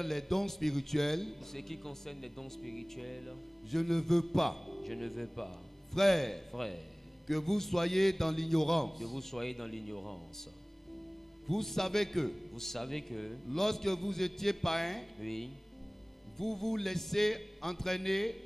les dons spirituels, Pour ce qui concerne les dons spirituels, je ne veux pas, je ne veux pas, frère, frère, que vous soyez dans l'ignorance. que vous soyez dans l'ignorance. Vous savez que Vous savez que, lorsque vous étiez païen, oui, vous vous laissez entraîner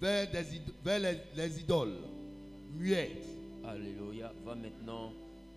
vers, des vers les, les idoles muettes. Alléluia. Va maintenant,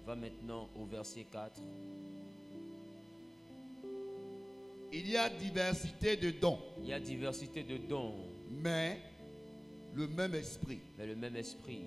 va maintenant au verset 4. Il y a diversité de dons, Il y a diversité de dons, mais le même esprit. mais le même esprit.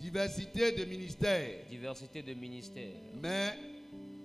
Diversité de ministères, Diversité de ministères, mais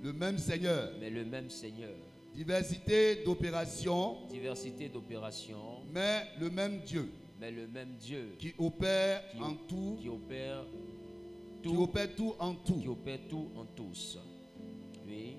le même Seigneur. mais le même Seigneur. Diversité d'opérations, Diversité d'opérations, mais le même Dieu mais le même Dieu qui opère Qui- en tout, qui opère qui tout, opère tout en qui tout. opère tout en tous. Oui.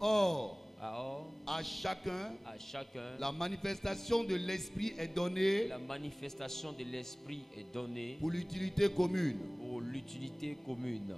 Or, Alors, à chacun, à chacun, la manifestation de l'esprit est donnée la manifestation de l'esprit est donnée pour l'utilité commune. pour l'utilité commune.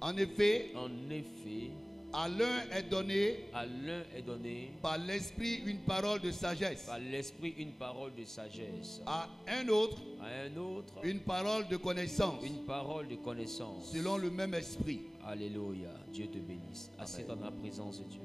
En effet, En effet, à l'un est donné à l'un est donné par l'esprit une parole de sagesse, par l'esprit une parole de sagesse, à un autre à un autre une parole de connaissance, une parole de connaissance. selon le même esprit. Alléluia. Dieu te bénisse. Assieds dans la présence de Dieu.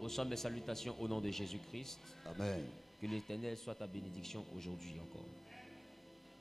Reçois mes salutations au nom de Jésus-Christ. Amen. Que l'Éternel soit ta bénédiction aujourd'hui encore.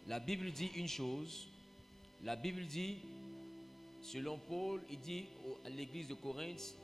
La Bible dit une chose. La Bible dit, selon Paul, il dit à l'église de Corinthe,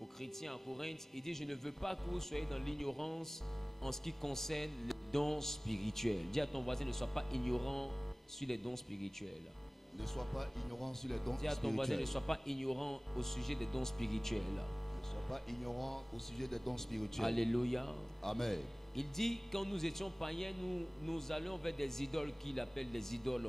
aux chrétiens à Corinthe, il dit, je ne veux pas que vous soyez dans l'ignorance en ce qui concerne les dons spirituels. Dis à ton voisin, ne sois pas ignorant sur les dons spirituels. Ne sois pas ignorant sur les dons Dis à ton voisin, ne sois pas ignorant au sujet des dons spirituels. Ne sois pas ignorant au sujet des dons spirituels. Alléluia. Amen. Il dit, quand nous étions païens, nous, nous allions vers des idoles qu'il appelle des idoles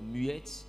muettes.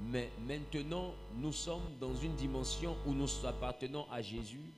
Mais maintenant, nous sommes dans une dimension où nous appartenons à Jésus.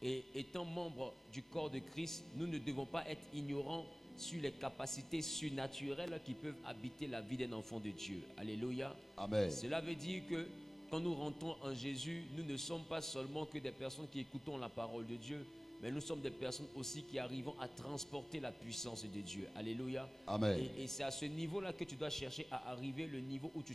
Et étant membres du corps de Christ, nous ne devons pas être ignorants sur les capacités surnaturelles qui peuvent habiter la vie d'un enfant de Dieu. Alléluia. Amen. Cela veut dire que quand nous rentrons en Jésus, nous ne sommes pas seulement que des personnes qui écoutons la parole de Dieu, mais nous sommes des personnes aussi qui arrivons à transporter la puissance de Dieu. Alléluia. Amen. Et, et c'est à ce niveau-là que tu dois chercher à arriver, le niveau où tu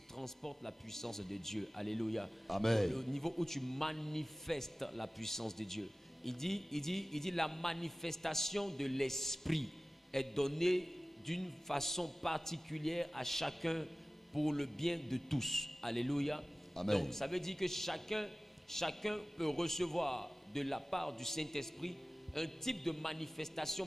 transportes la puissance de Dieu. Alléluia. Amen. Le niveau où tu manifestes la puissance de Dieu. Il dit, il dit, il dit la manifestation de l'esprit est donnée d'une façon particulière à chacun pour le bien de tous. Alléluia. Amen. Donc ça veut dire que chacun, chacun peut recevoir de la part du Saint-Esprit un type de manifestation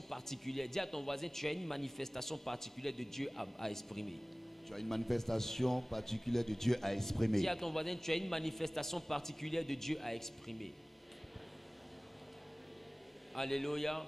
particulière. Dis à ton voisin, tu as une manifestation particulière de Dieu à, à exprimer. Tu as une manifestation particulière de Dieu à Dis exprimer. à ton voisin, tu as une manifestation particulière de Dieu à exprimer. Alléluia.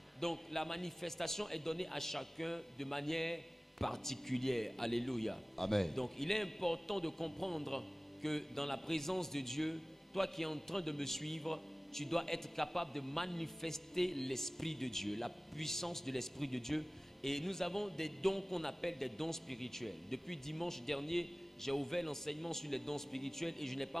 Donc la manifestation est donnée à chacun de manière particulière. Alléluia. Amen. Donc il est important de comprendre que dans la présence de Dieu, toi qui es en train de me suivre, tu dois être capable de manifester l'Esprit de Dieu, la puissance de l'Esprit de Dieu. Et nous avons des dons qu'on appelle des dons spirituels. Depuis dimanche dernier, j'ai ouvert l'enseignement sur les dons spirituels et je n'ai pas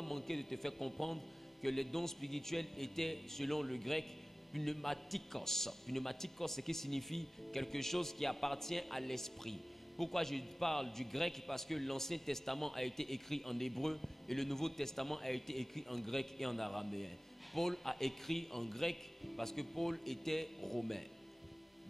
manqué de te faire comprendre que les dons spirituels étaient, selon le grec, pneumatikos. Pneumatikos, ce qui signifie quelque chose qui appartient à l'esprit. Pourquoi je parle du grec? Parce que l'Ancien Testament a été écrit en hébreu et le Nouveau Testament a été écrit en grec et en araméen. Paul a écrit en grec parce que Paul était romain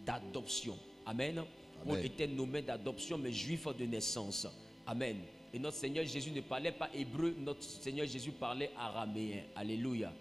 d'adoption. Amen. Paul était nommé d'adoption, mais juif de naissance. Amen. Et notre Seigneur Jésus ne parlait pas hébreu, notre Seigneur Jésus parlait araméen. Alléluia.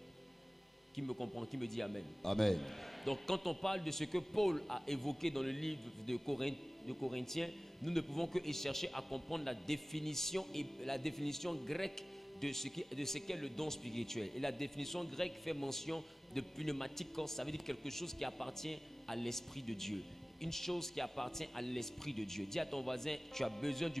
Qui me comprend, qui me dit Amen? Amen. Donc quand on parle de ce que Paul a évoqué dans le livre de, Corinth- de Corinthiens, nous ne pouvons que chercher à comprendre la définition et la définition grecque de ce qui- de ce qu'est le don spirituel. Et la définition grecque fait mention de pneumatikos, ça veut dire quelque chose qui appartient à l'esprit de Dieu. Une chose qui appartient à l'esprit de Dieu. Dis à ton voisin, tu as besoin du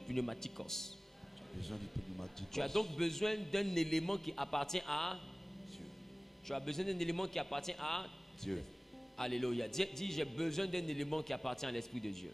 pneumatikos. Besoin du. Tu as donc besoin d'un élément qui appartient à Dieu. tu as besoin d'un élément qui appartient à Dieu. Alléluia. Dis, dis, j'ai besoin d'un élément qui appartient à l'Esprit de Dieu.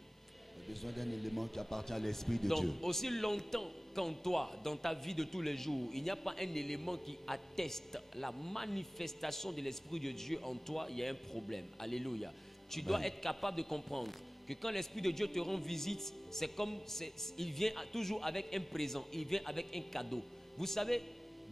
J'ai besoin d'un élément qui appartient à l'Esprit de Donc, Dieu. aussi longtemps qu'en toi, dans ta vie de tous les jours, il n'y a pas un élément qui atteste la manifestation de l'Esprit de Dieu en toi, il y a un problème. Alléluia. Tu dois être capable de comprendre que quand l'Esprit de Dieu te rend visite, c'est comme, c'est- il vient toujours avec un présent, il vient avec un cadeau. Vous savez,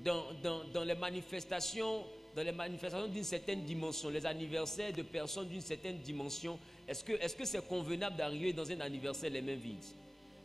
dans, dans- dans les manifestations, dans les manifestations d'une certaine dimension, les anniversaires de personnes d'une certaine dimension, est-ce que est-ce que c'est convenable d'arriver dans un anniversaire les mains vides?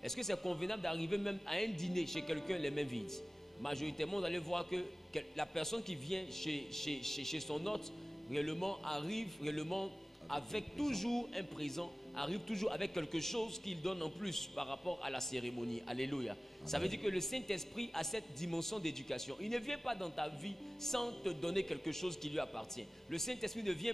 Est-ce que c'est convenable d'arriver même à un dîner chez quelqu'un les mains vides? Majoritairement, vous allez voir que, que la personne qui vient chez, chez, chez, chez son hôte, réellement arrive réellement avec toujours un présent, arrive toujours avec quelque chose qu'il donne en plus par rapport à la cérémonie. Alléluia. Ça veut dire que le Saint-Esprit a cette dimension d'éducation. Il ne vient pas dans ta vie sans te donner quelque chose qui lui appartient. Le Saint-Esprit ne vient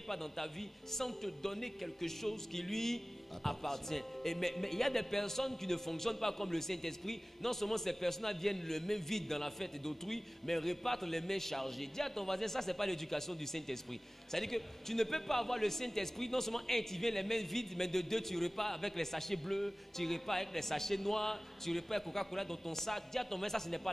pas dans ta vie sans te donner quelque chose qui lui appartient. Et mais, il y a des personnes qui ne fonctionnent pas comme le Saint-Esprit. Non seulement ces personnes viennent les mains vides dans la fête d'autrui, mais repartent les mains chargées. Dis à ton voisin, ça c'est pas l'éducation du Saint-Esprit. C'est-à-dire que tu ne peux pas avoir le Saint-Esprit, non seulement un, tu viens les mains vides, mais de deux, tu repars avec les sachets bleus, tu repars avec les sachets noirs, tu repars avec Coca-Cola dans ton sac. Dis à ton voisin, ça ce n'est pas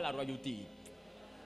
la royauté.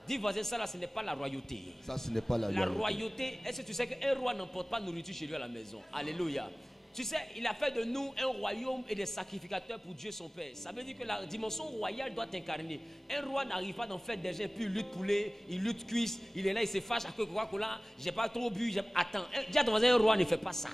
Dis voisin, ça là, ce n'est pas la royauté. Ça, ce n'est pas la, La loyauté. royauté, est-ce que tu sais qu'un roi n'emporte pas de nourriture chez lui à la maison? Alléluia. Tu sais, il a fait de nous un royaume et des sacrificateurs pour Dieu son Père. Ça veut dire que la dimension royale doit incarner. Un roi n'arrive pas d'en faire des gens, puis il lutte poulet, il lutte cuisse, il est là, il se fâche à Coca-Cola, j'ai pas trop bu, j'ai- attends. Un- Dis à ton voisin, un roi ne fait pas ça.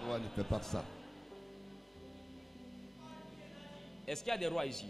Le roi ne fait pas ça. Est-ce qu'il y a des rois ici?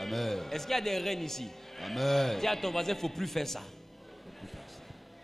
Amen. Est-ce qu'il y a des reines ici? Amen. Dis à ton voisin, il ne faut plus faire ça.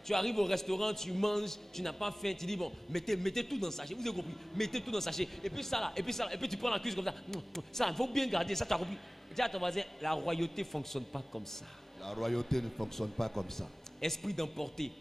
Tu arrives au restaurant, tu manges, tu n'as pas faim, tu dis bon, mettez, mettez tout dans le sachet. Vous avez compris? Mettez tout dans le sachet. Et puis ça là, et puis ça là, et puis tu prends la cuisse comme ça. Ça, il faut bien garder, ça tu as compris. Dis à ton voisin, la royauté ne fonctionne pas comme ça. La royauté ne fonctionne pas comme ça. Esprit d'emporter,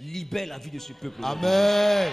libère la vie de ce peuple. Amen.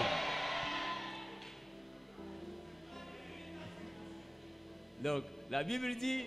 Donc, la Bible dit,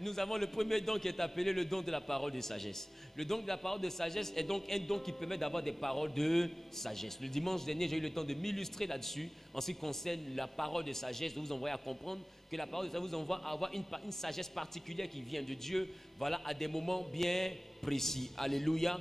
nous avons le premier don qui est appelé le don de la parole de sagesse. Le don de la parole de sagesse est donc un don qui permet d'avoir des paroles de sagesse. Le dimanche dernier, j'ai eu le temps de m'illustrer là-dessus en ce qui concerne la parole de sagesse, de vous envoyer à comprendre que la parole de sagesse vous envoie à avoir une, une sagesse particulière qui vient de Dieu, voilà, à des moments bien précis. Alléluia.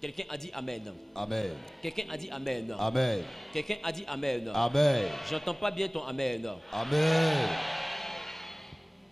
Quelqu'un a dit Amen. Amen. Quelqu'un a dit Amen. Amen. Quelqu'un a dit Amen. Amen. J'entends pas bien ton Amen. Amen.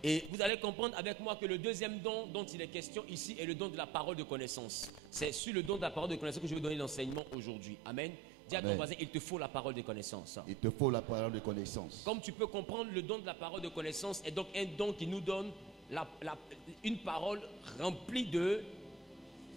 Et vous allez comprendre avec moi que le deuxième don dont il est question ici est le don de la parole de connaissance. C'est sur le don de la parole de connaissance que je vais donner l'enseignement aujourd'hui. Amen. Dis à ton voisin, il te faut la parole de connaissance. Il te faut la parole de connaissance. Comme tu peux comprendre, le don de la parole de connaissance est donc un don qui nous donne la- la- une parole remplie de,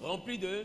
remplie de,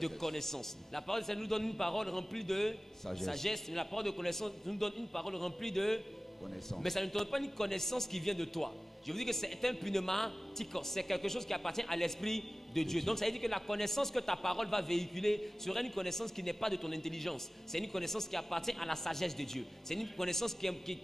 de connaissance. La parole, ça nous donne une parole remplie de Sagesse. sagesse. Mais la parole de connaissance nous donne une parole remplie de Connaissance. mais ça ne te donne pas une connaissance qui vient de toi. Je vous dis que c'est un pneumatikos, c'est quelque chose qui appartient à l'Esprit de Dieu. Donc ça veut dire que la connaissance que ta parole va véhiculer sera une connaissance qui n'est pas de ton intelligence. C'est une connaissance qui appartient à la sagesse de Dieu. C'est une connaissance qui, qui,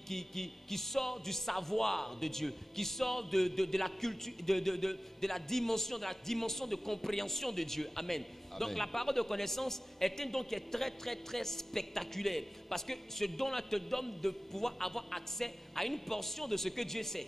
qui, qui, sort du savoir de Dieu, qui sort de, de, de la culture, de, de, de, de la dimension, de la dimension de compréhension de Dieu. Amen. Donc Amen. la parole de connaissance est un don qui est très très très spectaculaire parce que ce don-là te donne de pouvoir avoir accès à une portion de ce que Dieu sait.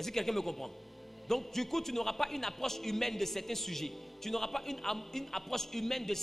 Est-ce que quelqu'un me comprend Donc du coup, tu n'auras pas une approche humaine de certains sujets. Tu n'auras pas une, approche humaine de,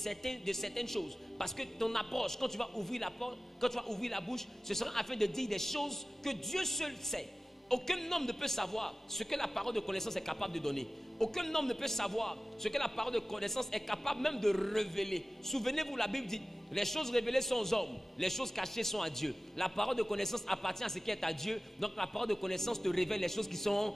de certaines choses. Parce que ton approche, quand tu vas ouvrir la porte, quand tu vas ouvrir la bouche, ce sera afin de dire des choses que Dieu seul sait. Aucun homme ne peut savoir ce que la parole de connaissance est capable de donner. Aucun homme ne peut savoir ce que la parole de connaissance est capable même de révéler. Souvenez-vous, la Bible dit, les choses révélées sont aux hommes, les choses cachées sont à Dieu. La parole de connaissance appartient à ce qui est à Dieu, donc la parole de connaissance te révèle les choses qui sont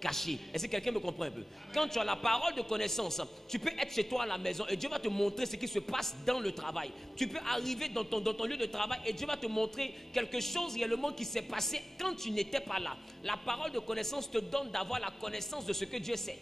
cachées. Est-ce que quelqu'un me comprend un peu? Quand tu as la parole de connaissance, tu peux être chez toi à la maison et Dieu va te montrer ce qui se passe dans le travail. Tu peux arriver dans ton, lieu de travail et Dieu va te montrer quelque chose réellement qui s'est passé quand tu n'étais pas là. La parole de connaissance te donne d'avoir la connaissance de ce que Dieu sait.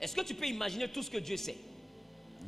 Est-ce que tu peux imaginer tout ce que Dieu sait?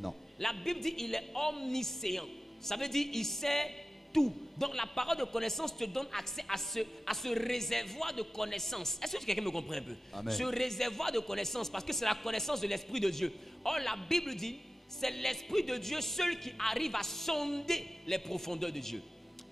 Non. La Bible dit il est omniscient. Ça veut dire il sait tout. Donc la parole de connaissance te donne accès à ce, à ce réservoir de connaissance. Est-ce que quelqu'un me comprend un peu? Amen. Ce réservoir de connaissance, parce que c'est la connaissance de l'Esprit de Dieu. Or la Bible dit c'est l'Esprit de Dieu seul qui arrive à sonder les profondeurs de Dieu.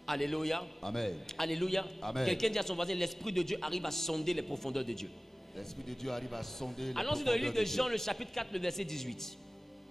Alléluia. Amen. Alléluia. Amen. Quelqu'un dit à son voisin, l'Esprit de Dieu arrive à sonder les profondeurs de Dieu. L'Esprit de Dieu arrive à sonder. Allons-y dans le livre de Dieu. Jean, le chapitre 4, le verset 18.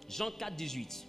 Jean 4, 18.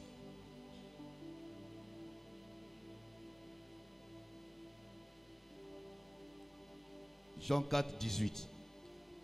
Jean 4, 18.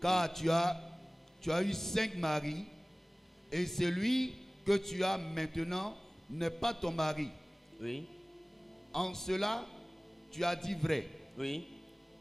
Car tu as, tu as eu cinq maris, et celui que tu as maintenant n'est pas ton mari. Oui, En cela, tu as dit vrai. oui,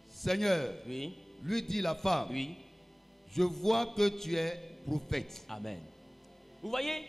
Seigneur, oui, lui dit la femme, oui. Je vois que tu es prophète. Amen. Vous voyez,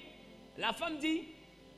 la femme dit,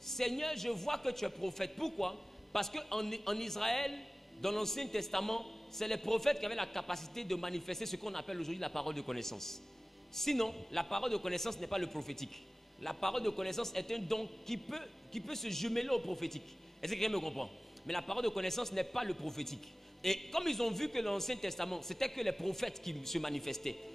Seigneur, je vois que tu es prophète. Pourquoi? Parce qu'en en Israël, dans l'Ancien Testament, c'est les prophètes qui avaient la capacité de manifester ce qu'on appelle aujourd'hui la parole de connaissance. Sinon, la parole de connaissance n'est pas le prophétique. La parole de connaissance est un don qui peut, qui peut se jumeler au prophétique. Est-ce que quelqu'un me comprend? Mais la parole de connaissance n'est pas le prophétique. Et comme ils ont vu que l'Ancien Testament, c'était que les prophètes qui se manifestaient,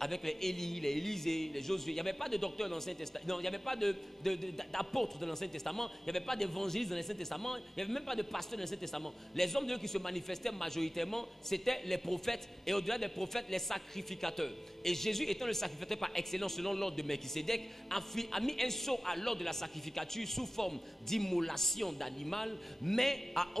avec les Élie, les Élisée, les Josué, il n'y avait pas de docteur dans l'Ancien Testament, non, il n'y avait pas d'apôtres dans l'Ancien Testament, il n'y avait pas d'évangélistes dans l'Ancien Testament, il n'y avait même pas de pasteurs dans l'Ancien Testament. Les hommes de Dieu qui se manifestaient majoritairement, c'était les prophètes, et au-delà des prophètes, les sacrificateurs. Et Jésus, étant le sacrificateur par excellence selon l'ordre de Melchisédek, a, a mis un saut à l'ordre de la sacrificature sous forme d'immolation d'animal, mais a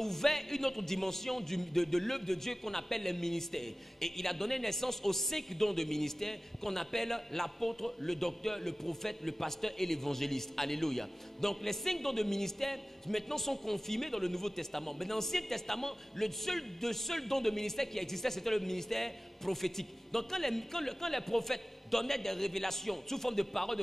ouvert une autre dimension de, de l'œuvre de Dieu qu'on appelle les ministères. Et il a donné naissance aux cinq dons de ministère qu'on appelle l'apôtre, le docteur, le prophète, le pasteur et l'évangéliste. Alléluia. Donc les cinq dons de ministère maintenant sont confirmés dans le Nouveau Testament. Mais dans l'Ancien Testament, le seul, le seul don de ministère qui existait, c'était le ministère prophétique. Donc quand les, quand le- quand les prophètes donnaient des révélations sous forme de paroles de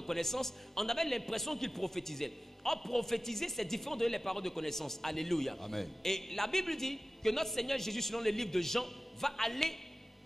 connaissance, on avait l'impression qu'ils prophétisaient. Or, prophétiser, c'est différent de les paroles de connaissance. Alléluia. Amen. Et la Bible dit que notre Seigneur Jésus, selon le livre de Jean, va aller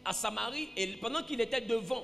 à Samarie et pendant qu'il était devant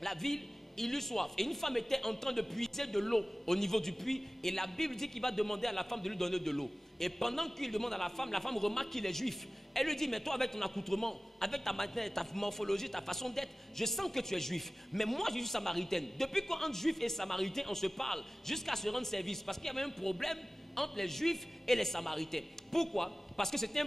la ville, il eut soif. Et une femme était en train de puiser de l'eau au niveau du puits. Et la Bible dit qu'il va demander à la femme de lui donner de l'eau. Et pendant qu'il demande à la femme, la femme remarque qu'il est juif. Elle lui dit, mais toi avec ton accoutrement, avec ta, manière, ta morphologie, ta façon d'être, je sens que tu es juif. Mais moi, je suis samaritaine. Depuis quand entre juif et samaritain, on se parle jusqu'à se rendre service. Parce qu'il y avait un problème entre les juifs et les samaritains. Pourquoi? Parce que c'était un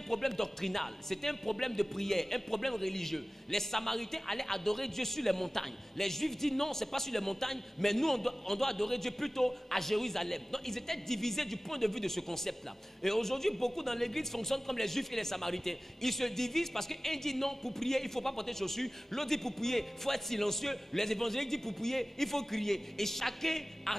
problème doctrinal, c'était un problème de prière, un problème religieux. Les samaritains allaient adorer Dieu sur les montagnes. Les juifs disent non, c'est pas sur les montagnes, mais nous on doit, adorer Dieu plutôt à Jérusalem. Donc ils étaient divisés du point de vue de ce concept-là. Et aujourd'hui, beaucoup dans l'église fonctionnent comme les juifs et les samaritains. Ils se divisent parce qu'un dit non, pour prier, il ne faut pas porter chaussures. L'autre dit pour prier, il faut être silencieux. Les évangéliques disent pour prier, il faut crier. Et chacun a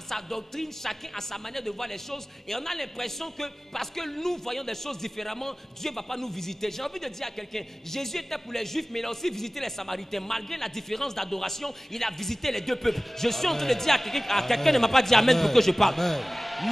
sa doctrine, chacun a sa manière de voir les choses. Et on a l'impression que parce que nous voyons des choses différemment, Dieu ne va pas nous visiter. J'ai envie de dire à quelqu'un, Jésus était pour les juifs, mais il a aussi visité les samaritains. Malgré la différence d'adoration, il a visité les deux peuples. Je suis en train de dire à quelqu'un, à quelqu'un ne m'a pas dit Amen pour que je parle. Amen.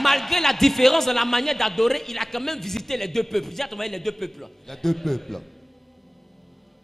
Malgré la différence dans la manière d'adorer, il a quand même visité les deux peuples. Dis à les deux peuples. A deux peuples.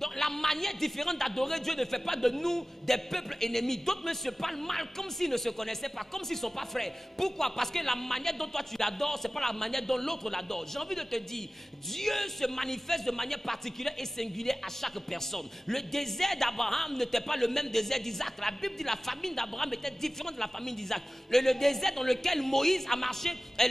Donc la manière différente d'adorer Dieu ne fait pas de nous des peuples ennemis. D'autres même se parlent mal comme s'ils ne se connaissaient pas, comme s'ils ne sont pas frères. Pourquoi? Parce que la manière dont toi tu l'adores, ce n'est pas la manière dont l'autre l'adore. J'ai envie de te dire, Dieu se manifeste de manière particulière et singulière à chaque personne. Le désert d'Abraham n'était pas le même désert d'Isaac. La Bible dit que la famine d'Abraham était différente de la famine d'Isaac. Le désert dans lequel Moïse a marché est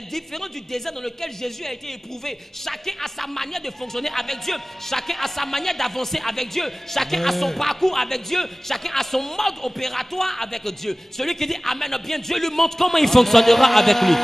différent du désert dans lequel Jésus a été éprouvé. Chacun a sa manière de fonctionner avec Dieu. Chacun a sa manière d'avancer avec Dieu. Chacun a son parcours avec Dieu. Chacun a son mode opératoire avec Dieu. Celui qui dit Amen, bien Dieu lui montre comment il fonctionnera avec lui.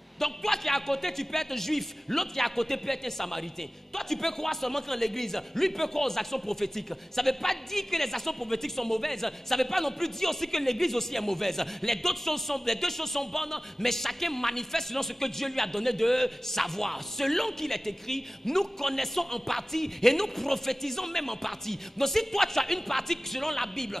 Donc toi qui es à côté, tu peux être juif. L'autre qui est à côté peut être un samaritain. Toi, tu peux croire seulement qu'en l'église, lui peut croire aux actions prophétiques. Ça ne veut pas dire que les actions prophétiques sont mauvaises. Ça ne veut pas non plus dire aussi que l'église aussi est mauvaise. Les deux, choses sont, les deux choses sont bonnes, mais chacun manifeste selon ce que Dieu lui a donné de savoir. Selon qu'il est écrit, nous connaissons en partie et nous prophétisons même en partie. Donc si toi tu as une partie selon la Bible,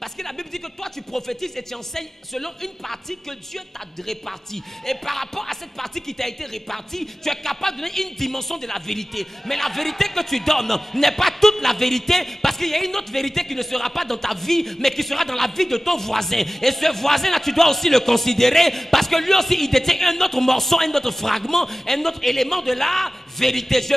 parce que la Bible dit que toi tu prophétises et tu enseignes selon une partie que Dieu t'a répartie. Et par rapport à cette partie qui t'a été répartie, tu es capable de donner une dimension de la vérité. Mais la vérité que tu donnes n'est pas toute la vérité, parce qu'il y a une autre vérité qui ne sera pas dans ta vie, mais qui sera dans la vie de ton voisin. Et ce voisin-là, tu dois aussi le considérer, parce que lui aussi, il détient un autre morceau, un autre fragment, un autre élément de la vérité. Je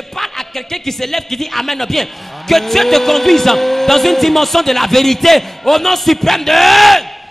parle à quelqu'un qui se lève, qui dit Amen bien. Que Dieu te conduise dans une dimension de la vérité au nom suprême de...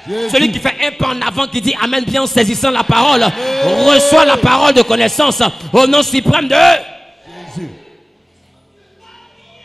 Celui qui fait un pas en avant, qui dit Amen bien en saisissant la parole, reçoit la parole de connaissance au nom suprême de... Jésus.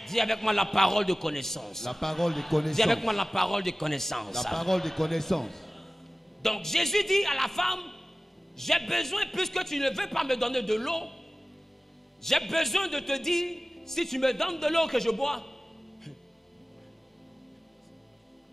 Dis avec moi la parole de connaissance. La parole de Dis connaissance. avec moi la parole de connaissance. La parole de connaissance. Donc Jésus dit à la femme, j'ai besoin, puisque tu ne veux pas me donner de l'eau, j'ai besoin de te dire, si tu me donnes de l'eau que je bois,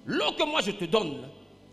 l'eau que moi je te donne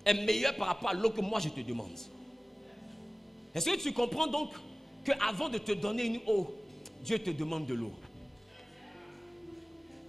est meilleure par rapport à l'eau que moi je te demande. Est-ce que tu comprends donc qu'avant de te donner une eau, Dieu te demande de l'eau?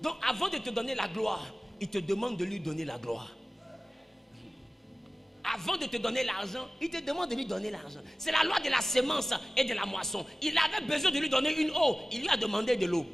Donc avant de te donner la gloire, il te demande de lui donner la gloire. Avant de te donner l'argent, il te demande de lui donner l'argent. C'est la loi de la sémence et de la moisson. Il avait besoin de lui donner une eau. Il lui a demandé de l'eau.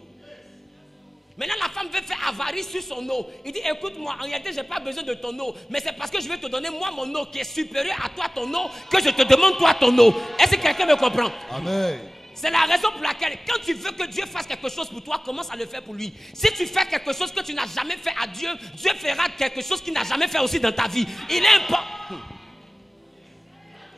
Maintenant, la femme veut faire avarice sur son eau. Il dit, écoute-moi, en réalité, je n'ai pas besoin de ton eau. Mais c'est parce que je vais te donner, moi, mon eau qui est supérieure à toi, ton eau, que je te demande, toi, ton eau. Est-ce que quelqu'un me comprend? Amen. c'est la raison pour laquelle, quand tu veux que Dieu fasse quelque chose pour toi, commence à le faire pour lui. Si tu fais quelque chose que tu n'as jamais fait à Dieu, Dieu fera quelque chose qu'il n'a jamais fait aussi dans ta vie. Il est important.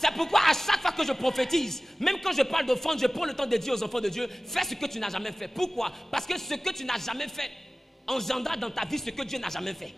C'est pourquoi à chaque fois que je prophétise, même quand je parle d'offrande, je prends le temps de dire aux enfants de Dieu, fais ce que tu n'as jamais fait. Pourquoi? Parce que ce que tu n'as jamais fait engendra dans ta vie ce que Dieu n'a jamais fait.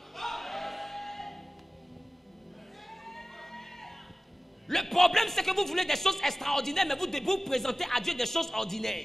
Le problème, c'est que vous voulez des choses extraordinaires, mais vous vous présenter à Dieu des choses ordinaires.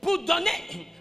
Pour donner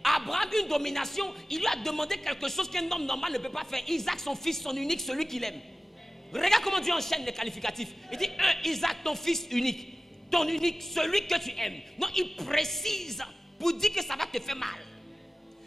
à Abraham une domination, il lui a demandé quelque chose qu'un homme normal ne peut pas faire. Isaac, son fils, son unique, celui qu'il aime. Regarde comment Dieu enchaîne les qualificatifs. Il dit, un, Isaac, ton fils unique. Ton unique, celui que tu aimes. Non, il précise pour dire que ça va te faire mal.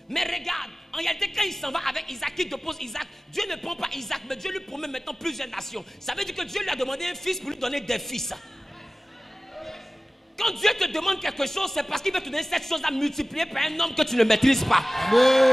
Mais regarde, en réalité, quand il s'en va avec Isaac, il dépose Isaac, Dieu ne prend pas Isaac, mais Dieu lui promet maintenant plusieurs nations. Ça veut dire que Dieu lui a demandé un fils pour lui donner des fils. Quand Dieu te demande quelque chose, c'est parce qu'il veut te donner cette chose à multiplier par un homme que tu ne maîtrises pas.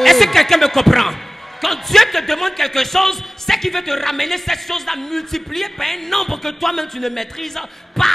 Est-ce que quelqu'un me comprend? Quand Dieu te demande quelque chose, c'est qu'il veut te ramener cette chose-là multipliée par un nombre que toi-même tu ne maîtrises pas.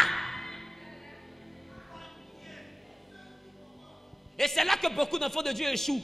Et c'est là que beaucoup d'enfants de Dieu échouent.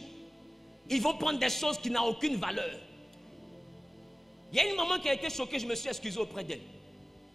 Ils vont prendre des choses qui n'ont aucune valeur. Il y a une maman qui a été choquée, je me suis excusé auprès d'elle.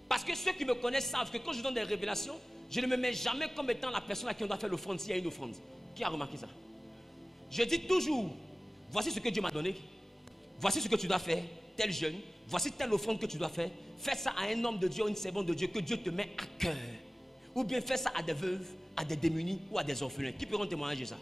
Parce que ceux qui me connaissent savent que quand je donne des révélations, je ne me mets jamais comme étant la personne à qui on doit faire l'offrande s'il y a une offrande. Qui a remarqué ça? Je dis toujours, voici ce que Dieu m'a donné. Voici ce que tu dois faire, tel jeune. Voici telle offrande que tu dois faire. Fais ça à un homme de Dieu, une servante de Dieu que Dieu te met à cœur. Ou bien fais ça à des veuves, à des démunis ou à des orphelins. Qui pourront témoigner de ça?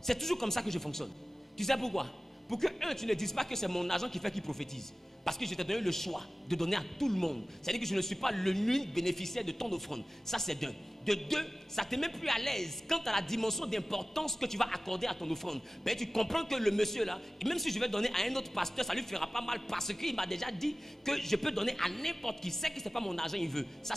C'est toujours comme ça que je fonctionne. Tu sais pourquoi? Pour que, un, tu ne dises pas que c'est mon agent qui fait qu'il prophétise. Parce que je t'ai donné le choix de donner à tout le monde. C'est-à-dire que je ne suis pas le l'unique bénéficiaire de ton offrande. Ça, c'est d'un. De deux, ça te met plus à l'aise quant à la dimension d'importance que tu vas accorder à ton offrande. Mais tu comprends que le monsieur là, même si je vais donner à un autre pasteur, ça lui fera pas mal parce qu'il m'a déjà dit que je peux donner à n'importe qui. sait que ce n'est pas mon argent, il veut. Ça,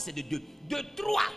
c'est de deux. De trois,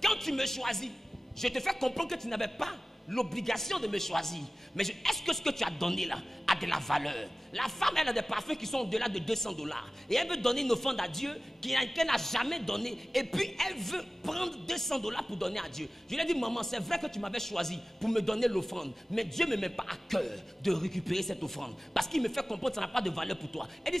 quand tu me choisis, je te fais comprendre que tu n'avais pas l'obligation de me choisir. Mais est-ce que ce que tu as donné là a de la valeur? La femme, elle a des parfums qui sont au-delà de 200 dollars. Et elle veut donner une offrande à Dieu qu'elle n'a jamais donnée. Et puis, elle veut prendre 200 dollars pour donner à Dieu. Je lui ai dit, maman, c'est vrai que tu m'avais choisi pour me donner l'offrande. Mais Dieu ne me met pas à cœur de récupérer cette offrande. Parce qu'il me fait comprendre que ça n'a pas de valeur pour toi. Elle dit,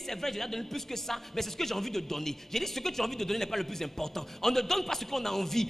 c'est vrai, je l'ai donné plus que ça. Mais c'est ce que j'ai envie de donner. J'ai dit, ce que tu as envie de donner n'est pas le plus important. On ne donne pas ce qu'on a envie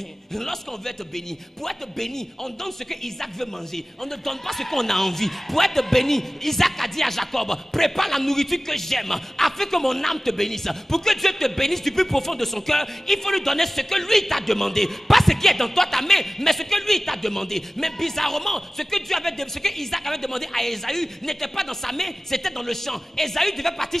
lorsqu'on veut être béni. Pour être béni, on donne ce que Isaac veut manger. On ne donne pas ce qu'on a envie. Pour être béni, Isaac a dit à Jacob, prépare la nourriture que j'aime afin que mon âme te bénisse. Pour que Dieu te bénisse du plus profond de son cœur, il faut lui donner ce que lui t'a demandé. Pas ce qui est dans toi, ta main, mais ce que lui t'a demandé. Mais bizarrement, ce que Dieu avait, ce que Isaac avait demandé à Esaü n'était pas dans sa main, c'était dans le champ. Esaü devait partir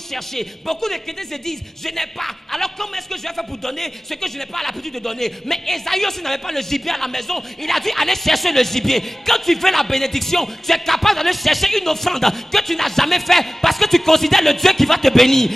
chercher. Beaucoup de chrétiens se disent, je n'ai pas. Alors comment est-ce que je vais faire pour donner ce que je n'ai pas l'habitude de donner? Mais Esaü aussi n'avait pas le gibier à la maison. Il a dû aller chercher le gibier. Quand tu veux la bénédiction, tu es capable d'aller chercher une offrande que tu n'as jamais fait parce que tu considères le Dieu qui va te bénir.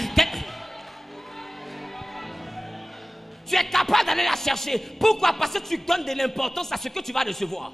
Tu es capable d'aller la chercher. Pourquoi? Parce que tu donnes de l'importance à ce que tu vas recevoir.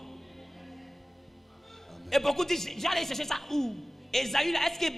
Et beaucoup disent, allé chercher ça où? Esaü, là, est-ce que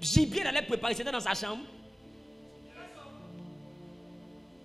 gibier allait préparer? C'était dans sa chambre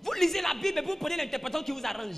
Vous lisez la Bible et vous prenez l'interprétation qui vous arrange.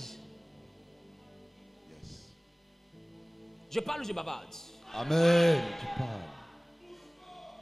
Je parle ou je bavarde Amen. Tu parles.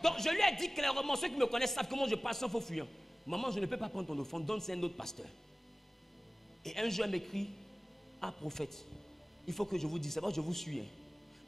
Donc je lui ai dit clairement, ceux qui me connaissent savent comment je parle sans faux fuyant. Maman, je ne peux pas prendre ton offrande, donne c'est un autre pasteur. Et un jour, elle m'écrit, ah prophète, il faut que je vous dise, c'est vrai, je vous suis. hein.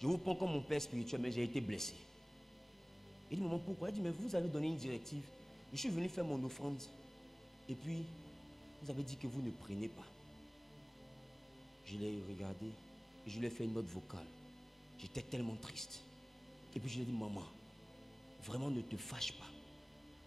Je vous prends comme mon père spirituel, mais j'ai été blessé. Il dit, maman, pourquoi? Il dit, mais vous avez donné une directive. Je suis venu faire mon offrande. Et puis, vous avez dit que vous ne prenez pas. Je l'ai regardé et je lui ai fait une note vocale. J'étais tellement triste. Et puis je lui ai dit, maman, vraiment ne te fâche pas.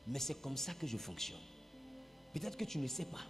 Mais c'est comme ça que je fonctionne. Peut-être que tu ne sais pas.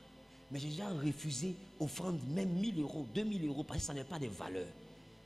Mais j'ai déjà refusé offrande, même 1000 euros, 2000 euros, parce que ça n'a pas de valeur.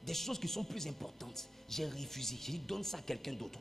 Des choses qui sont plus importantes. J'ai refusé. J'ai dit, donne ça à quelqu'un d'autre.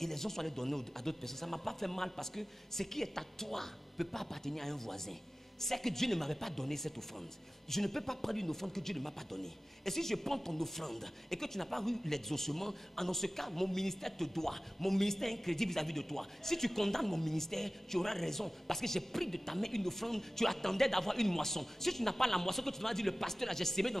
Et les gens sont allés donner à d'autres personnes. Ça ne m'a pas fait mal parce que ce qui est à toi ne peut pas appartenir à un voisin. C'est que Dieu ne m'avait pas donné cette offrande. Je ne peux pas prendre une offrande que Dieu ne m'a pas donnée. Et si je prends ton offrande et que tu n'as pas eu l'exaucement, en ce cas, mon ministère te doit. Mon ministère est crédit vis-à-vis de toi. Si tu condamnes mon ministère, tu auras raison. Parce que j'ai pris de ta main une offrande, tu attendais d'avoir une moisson. Si tu n'as pas la moisson que tu m'as dit, le pasteur là, j'ai dans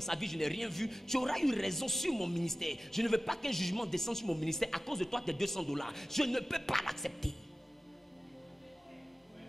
sa vie, je n'ai rien vu, tu auras eu raison sur mon ministère. Je ne veux pas qu'un jugement descende sur mon ministère à cause de toi, tes 200 dollars. Je ne peux pas l'accepter.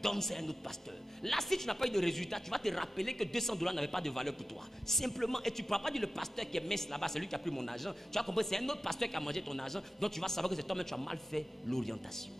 Donne ça à un autre pasteur. Là, si tu n'as pas eu de résultat, tu vas te rappeler que 200 dollars n'avaient pas de valeur pour toi. Simplement, et tu ne pourras pas dire le pasteur qui est mince là-bas, c'est lui qui a pris mon argent. Tu vas comprendre, c'est un autre pasteur qui a mangé ton argent. Donc tu vas savoir que c'est toi-même, tu as mal fait l'orientation.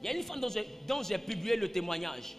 Il y a une femme dont j'ai, publié le témoignage,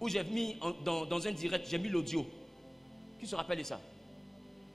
où j'ai mis dans, un direct, j'ai mis l'audio. Qui se rappelle de ça?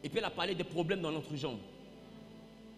Et puis elle a parlé des problèmes dans l'entrejambe.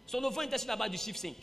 Son offrande était sur la base du chiffre 5.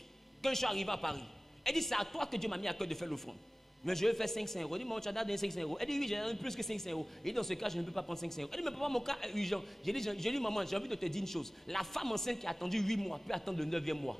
Quand je suis arrivé à Paris, elle dit c'est à toi que Dieu m'a mis à cœur de faire l'offrande. Mais je vais faire 500 euros. Elle dit, mon tu as donné 500 euros. Elle dit, oui, j'ai donné plus que 500 euros. Et dans ce cas, je ne peux pas prendre 500 euros. Elle dit, mais papa, mon cas est urgent. J'ai dit, dit, maman, j'ai envie de te dire une chose. La femme enceinte qui a attendu 8 mois peut attendre le 9e mois.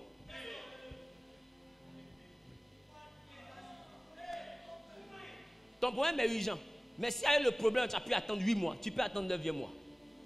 Ton problème est urgent. Mais si avec le problème, tu as pu attendre 8 mois, tu peux attendre 9e mois.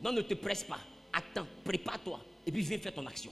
Donc ne te presse pas. Attends, prépare-toi. Et puis viens faire ton action.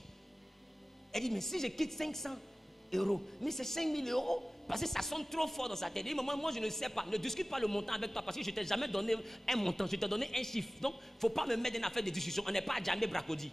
Elle dit, mais si je quitte 500 mais c'est 5000 euros. Parce que ça sonne trop fort dans sa tête. Elle dit, maman, moi je ne sais pas. Ne discute pas le montant avec toi parce que je ne t'ai jamais donné un montant. Je t'ai donné un chiffre. Donc, il ne faut pas me mettre dans affaire de discussion. On n'est pas Djamé Bracodi.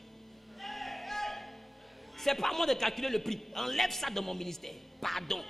C'est pas à moi de calculer le prix. Enlève ça de mon ministère. Pardon.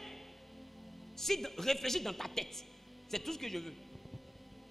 Si réfléchis dans ta tête, c'est tout ce que je veux.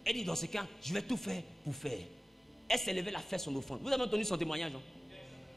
Elle dit dans ce cas, je vais tout faire pour faire. Elle s'est levée, elle a fait son offrande. Vous avez entendu son témoignage, non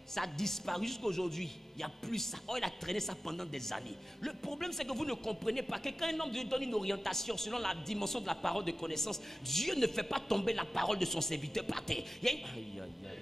Ça a disparu jusqu'à aujourd'hui. Il n'y a plus ça. Oh, il a traîné ça pendant des années. Le problème, c'est que vous ne comprenez pas que quand un homme Dieu donne une orientation selon la dimension de la parole de connaissance, Dieu ne fait pas tomber la parole de son serviteur par terre. Il y a une- Aïe, aïe, aïe.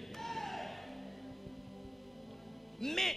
Mais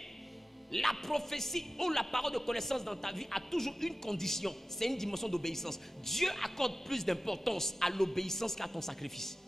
la prophétie ou la parole de connaissance dans ta vie a toujours une condition. C'est une dimension d'obéissance. Dieu accorde plus d'importance à l'obéissance qu'à ton sacrifice.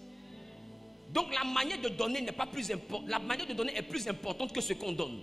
Donc la manière de donner n'est pas plus importante. La manière de donner est plus importante que ce qu'on donne.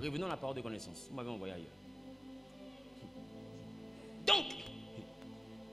Revenons à la parole de connaissance. Vous m'avez envoyé ailleurs. Donc,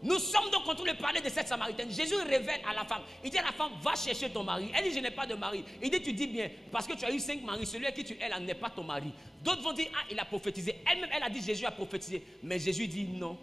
nous sommes donc en train de parler de cette Samaritaine. Jésus révèle à la femme. Il dit à la femme, va chercher ton mari. Elle dit, je n'ai pas de mari. Il dit, tu dis bien, parce que tu as eu cinq maris, celui à qui tu es là n'est pas ton mari. D'autres vont dire, ah, il a prophétisé. Elle-même, elle a dit, Jésus a prophétisé. Mais Jésus dit, non.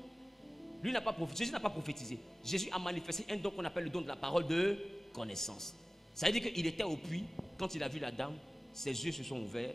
Lui n'a pas prophétisé. Jésus n'a pas prophétisé. Jésus a manifesté un don qu'on appelle le don de la parole de connaissance. Ça veut dire qu'il était au puits. Quand il a vu la dame, ses yeux se sont ouverts.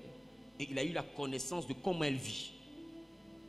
Et il a eu la connaissance de comment elle vit.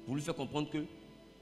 Pour lui faire comprendre que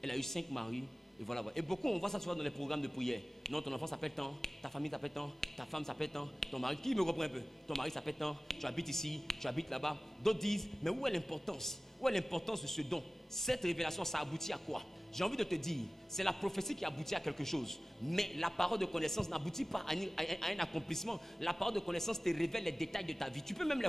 elle a eu cinq maris. Et voilà. Et beaucoup, on voit ça souvent dans les programmes de prière. Non, ton enfant s'appelle tant, ta famille s'appelle tant, ta femme s'appelle tant, ton mari, qui me reprend un peu? Ton mari s'appelle tant, tu habites ici, tu habites là-bas. D'autres disent, mais où est l'importance? Où est l'importance de ce don? Cette révélation, ça aboutit à quoi? J'ai envie de te dire, c'est la prophétie qui aboutit à quelque chose. Mais la parole de connaissance n'aboutit pas à un, accomplissement. La parole de connaissance te révèle les détails de ta vie. Tu peux même les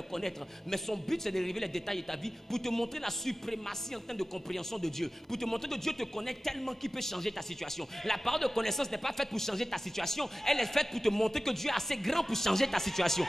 connaître, mais son but, c'est de révéler les détails de ta vie pour te montrer la suprématie en termes de compréhension de Dieu. Pour te montrer que Dieu te connaît tellement qu'il peut changer ta situation. La parole de connaissance n'est pas faite pour changer ta situation. Elle est faite pour te montrer que Dieu est assez grand pour changer ta situation.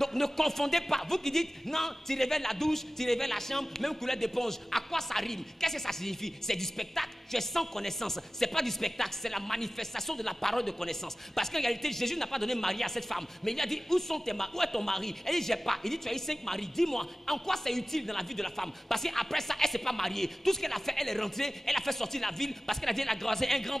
Donc ne confondez pas. Vous qui dites, non, tu révèles la douche, tu révèles la chambre, même couleur d'éponge. À quoi ça rime? Qu'est-ce que ça signifie? C'est du spectacle. Tu es sans connaissance. C'est pas du spectacle, c'est la manifestation de la parole de connaissance. Parce qu'en réalité, Jésus n'a pas donné mari à cette femme. Mais il a dit, où sont tes Où est ton mari? Elle dit, j'ai pas. Il dit, tu as eu cinq maris. Dis-moi, en quoi c'est utile dans la vie de la femme? Parce qu'après ça, elle s'est pas mariée. Tout ce qu'elle a fait, elle est rentrée, elle a fait sortir la ville parce qu'elle a dit, elle un grand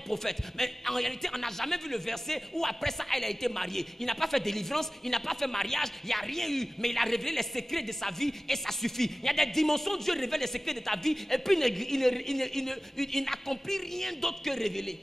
prophète. Mais en réalité, on n'a jamais vu le verset où après ça, elle a été mariée. Il n'a pas fait délivrance, il n'a pas fait mariage, n'y a rien eu. Mais il a révélé les secrets de sa vie et ça suffit. Il y a des dimensions, Dieu révèle les secrets de ta vie et puis il, n'accomplit rien d'autre que révéler.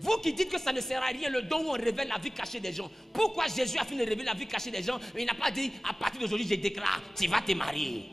Vous qui dites que ça ne sert à rien, le don où on révèle la vie cachée des gens. Pourquoi Jésus a fini de révéler la vie cachée des gens, il n'a pas dit à partir d'aujourd'hui, je déclare, tu vas te marier.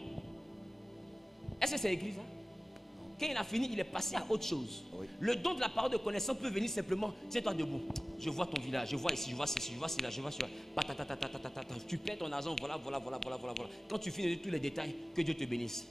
Est-ce que c'est écrit quand il a fini, il est passé à autre chose. Le don de la parole de connaissance peut venir simplement, c'est toi debout. Je vois ton village, je vois ici, je vois ceci, je vois cela, je vois cela. Tu perds ton argent, voilà, voilà, voilà, voilà, voilà, voilà. Quand tu finis tous les détails, que Dieu te bénisse.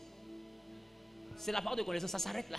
C'est la parole de connaissance, ça s'arrête là.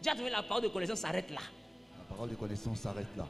Dieu a trouvé la parole de connaissance s'arrête là. La parole de connaissance s'arrête là.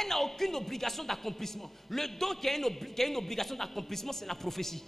Elle n'a aucune obligation d'accomplissement. Le don qui a une obligation d'accomplissement, c'est la prophétie.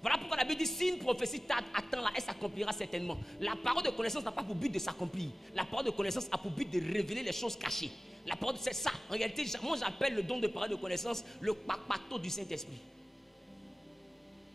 Voilà pourquoi la Bible dit si une prophétie tarde, attends-la, elle s'accomplira certainement. La parole de connaissance n'a pas pour but de s'accomplir. La parole de connaissance a pour but de révéler les choses cachées. La parole, c'est ça. En réalité, moi j'appelle le don de parole de connaissance le papato du Saint-Esprit.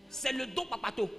C'est le don papato.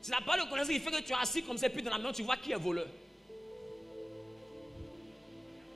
C'est la parole de connaissance qui fait que tu es assis comme ça, puis dans la main, tu vois qui est voleur.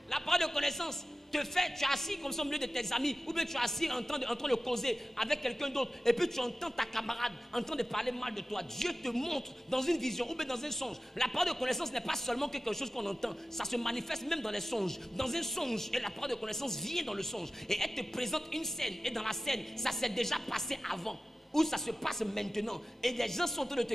La parole de connaissance te fait, tu es assis comme ça au milieu de tes amis, ou bien tu es assis en train de, en train de causer avec quelqu'un d'autre, et puis tu entends ta camarade en train de parler mal de toi. Dieu te montre dans une vision ou bien dans un songe. La parole de connaissance n'est pas seulement quelque chose qu'on entend, ça se manifeste même dans les songes. Dans un songe, et la parole de connaissance vient dans le songe, et elle te présente une scène, et dans la scène, ça s'est déjà passé avant où ça se passe maintenant. Et les gens sont en train de te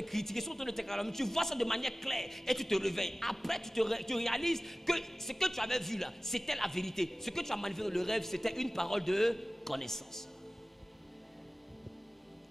critiquer, sont en train de te calmer. Tu vois ça de manière claire et tu te réveilles. Après, tu, te réalises que ce que tu avais vu là, c'était la vérité. Ce que tu as manifesté dans le rêve, c'était une parole de connaissance.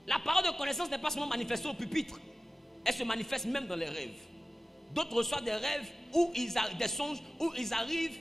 La parole de connaissance n'est pas seulement manifestée au pupitre, elle se manifeste même dans les rêves. D'autres reçoivent des rêves ou ils des songes où ils arrivent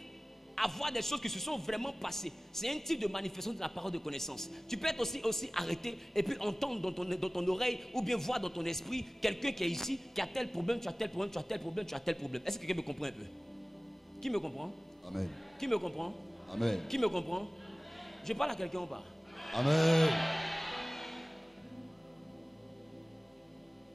à voir des choses qui se sont vraiment passées. C'est un type de manifestation de la parole de connaissance. Tu peux être aussi, aussi arrêté et puis entendre dans ton, dans ton oreille ou bien voir dans ton esprit quelqu'un qui est ici, qui a tel problème, tu as tel problème, tu as tel problème, tu as tel problème. Est-ce que quelqu'un me comprend un peu? Qui me comprend? Amen. Qui me comprend? Amen. Qui me comprend? Je parle à quelqu'un ou pas? Amen.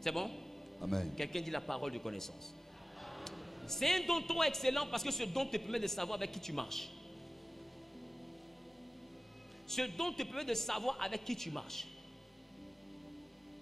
C'est bon? Amen. Quelqu'un dit la parole de connaissance. C'est un don trop excellent parce que ce don te permet de savoir avec qui tu marches. Ce don te permet de savoir avec qui tu marches.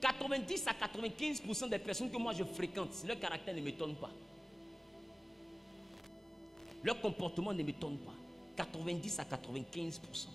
90 à 95% des personnes que moi je fréquente, leur caractère ne m'étonne pas. Leur comportement ne m'étonne pas. 90 à 95%.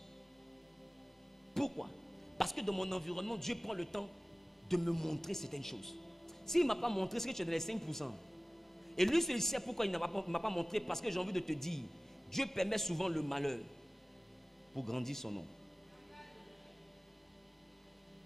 Pourquoi? Parce que dans mon environnement, Dieu prend le temps de me montrer certaines choses. S'il ne m'a pas montré, c'est que tu es dans les 5%. Et lui, il sait pourquoi il ne m'a pas, montré. Parce que j'ai envie de te dire, Dieu permet souvent le malheur pour grandir son nom.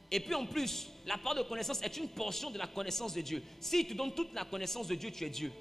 Et puis en plus, la part de connaissance est une portion de la connaissance de Dieu. S'il te donne toute la connaissance de Dieu, tu es Dieu.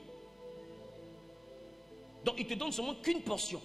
Donc il te donne seulement qu'une portion.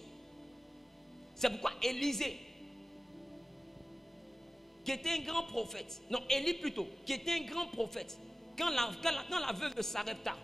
C'est pourquoi Élisée, qui était un grand prophète, non, Élie plutôt, qui était un grand prophète, quand la, la veuve de Sarepta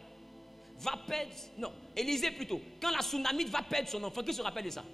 va perdre, non, Élisée plutôt, quand la tsunamite va perdre son enfant, qui se rappelle de ça?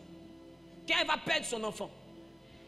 Quand elle va perdre son enfant,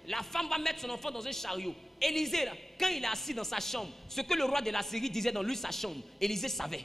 la femme va mettre son enfant dans un chariot. Élisée, là, quand il est assis dans sa chambre, ce que le roi de la Syrie disait dans lui, sa chambre, Élisée savait.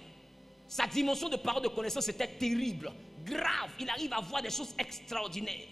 Sa dimension de parole de connaissance était terrible, grave. Il arrive à voir des choses extraordinaires.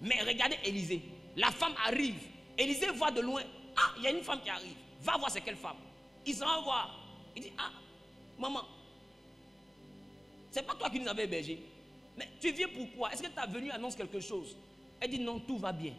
Mais regardez Élisée. La femme arrive. Élisée voit de loin. Ah, il y a une femme qui arrive. Va voir c'est quelle femme. Il s'en va voir. Il dit Ah, maman, c'est pas toi qui nous avais hébergés. Mais tu viens pourquoi Est-ce que tu as venu annoncer quelque chose? Elle dit Non, tout va bien.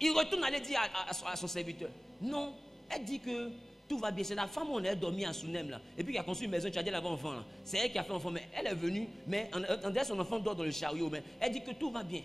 Il retourne aller dire à, son- serviteur Non, elle dit que tout va bien. C'est la femme où on a dormi à Sounem là. Et puis qui a construit une maison, tu as dit elle avait enfant là. C'est elle qui a fait enfant. Mais elle est venue, mais en, en son enfant dort dans le chariot. Elle dit que tout va bien.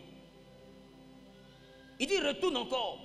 Il dit retourne encore.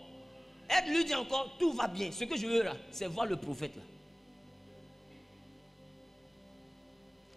Elle lui dit encore tout va bien. Ce que je veux là, c'est voir le prophète là.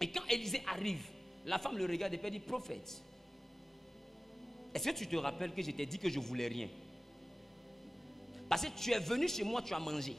Et quand Élisée arrive, la femme le regarde et dit prophète. Est-ce que tu te rappelles que je t'ai dit que je voulais rien? Parce que tu es venu chez moi, tu as mangé.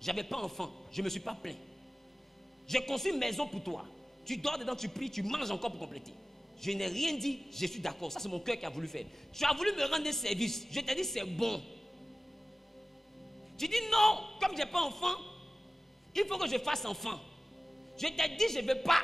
J'avais pas enfant, je ne me suis pas plaint. J'ai conçu une maison pour toi. Tu dors dedans, tu pries, tu manges encore pour compléter. Je n'ai rien dit, je suis d'accord. Ça, c'est mon cœur qui a voulu faire. Tu as voulu me rendre service. Je t'ai dit, c'est bon. Tu dis non, comme je n'ai pas enfant, il faut que je fasse enfant. Je t'ai dit, je ne veux pas.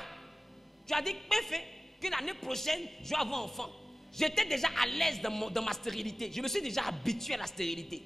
Tu as dit, fait que l'année prochaine, je vais avoir enfant. J'étais déjà à l'aise dans, ma stérilité. Je me suis déjà habitué à la stérilité.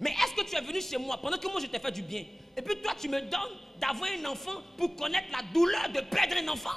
Mais est-ce que tu es venu chez moi pendant que moi je t'ai fait du bien? Et puis toi, tu me donnes d'avoir un enfant pour connaître la douleur de perdre un enfant.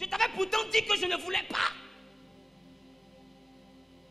Je t'avais pourtant dit que je ne voulais pas.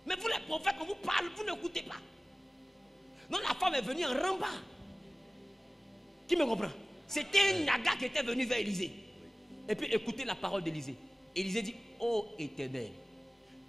Mais vous les prophètes, on vous parle, vous n'écoutez pas. Non, la femme est venue en ramba. Qui me comprend C'était un naga qui était venu vers Élisée. Et puis écoutez la parole d'Élisée. Élisée dit, oh éternel,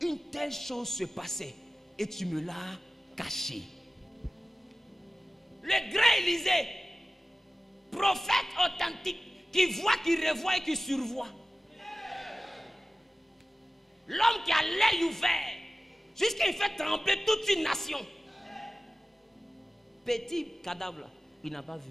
une telle chose se passait et tu me l'as caché. Le grand Élisée, prophète authentique, qui voit, qui revoit et qui survoit. L'homme qui a l'œil ouvert, jusqu'à il fait trembler toute une nation. Petit cadavre, il n'a pas vu.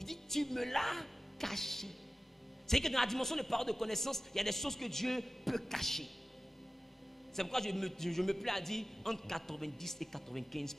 Il dit, tu me l'as caché. C'est que dans la dimension de parole de connaissance, il y a des choses que Dieu peut cacher. C'est pourquoi je me, je me plais à dire entre 90 et 95%.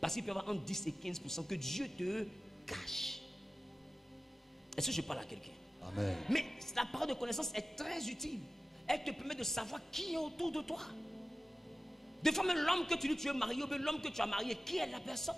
Parce qu'il peut y avoir entre 10 et 15% que Dieu te cache. Est-ce que je parle à quelqu'un? Amen. Mais la parole de connaissance est très utile. Elle te permet de savoir qui est autour de toi. Des fois, même l'homme que tu dis tu es marié, ou l'homme que tu as marié, qui est la personne?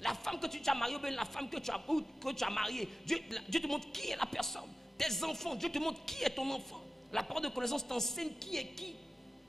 La femme que tu, as mariée, la femme que tu as, ou que tu as mariée. Dieu, Dieu te montre qui est la personne. Tes enfants, Dieu te montre qui est ton enfant. La parole de connaissance t'enseigne qui est qui.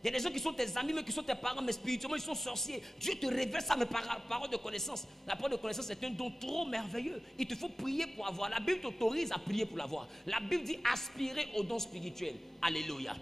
Il y a des gens qui sont tes amis, mais qui sont tes parents, mais spirituellement, ils sont sorciers. Dieu te révèle ça, mais par la parole de connaissance. La parole de connaissance est un don trop merveilleux. Il te faut prier pour avoir. La Bible t'autorise à prier pour l'avoir. La Bible dit aspirer au don spirituel. Alléluia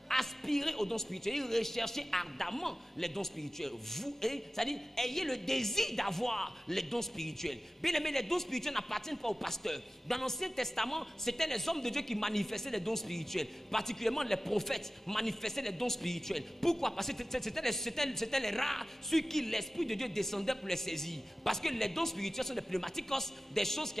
aspirez aux dons spirituels, recherchez ardemment les dons spirituels. Vous, c'est-à-dire, ayez le désir d'avoir les dons spirituels. Bien aimé, les dons spirituels n'appartiennent pas aux pasteurs. Dans l'Ancien Testament, c'était les hommes de Dieu qui manifestaient les dons spirituels. Particulièrement les prophètes manifestaient les dons spirituels. Pourquoi? Parce que c'était les, rares sur qui l'Esprit de Dieu descendait pour les saisir. Parce que les dons spirituels sont des pneumatiques, des choses qui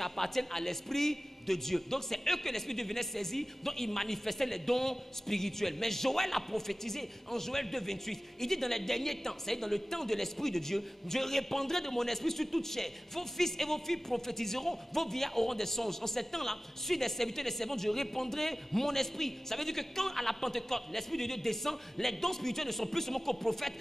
appartiennent à l'Esprit de Dieu. Donc c'est eux que l'Esprit de Dieu venait saisir, donc ils manifestaient les dons spirituels. Mais Joël a prophétisé en Joël 2, 28. Il dit dans les derniers temps, c'est-à-dire dans le temps de l'Esprit de Dieu, je répandrai de mon esprit sur toute chair. Vos fils et vos filles prophétiseront, vos vieillards auront des songes. En ce temps-là, sur des serviteurs et des servantes, je répandrai mon esprit. Ça veut dire que quand à la Pentecôte, l'Esprit de Dieu descend, les dons spirituels ne sont plus seulement qu'aux prophètes,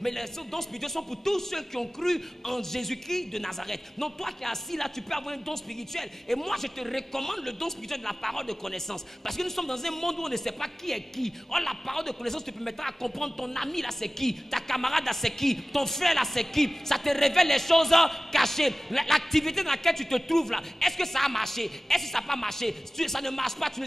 mais les dons spirituels sont pour tous ceux qui ont cru en Jésus-Christ de Nazareth. Donc toi qui es assis là, tu peux avoir un don spirituel. Et moi, je te recommande le don spirituel de la parole de connaissance. Parce que nous sommes dans un monde où on ne sait pas qui est qui. La parole de connaissance te permettra à comprendre ton ami là c'est qui, ta camarade là c'est qui, ton frère là c'est qui. Ça te révèle les choses cachées. L'activité dans laquelle tu te trouves là, est-ce que ça a marché? Est-ce que ça n'a pas marché? Ça ne marche pas, tu ne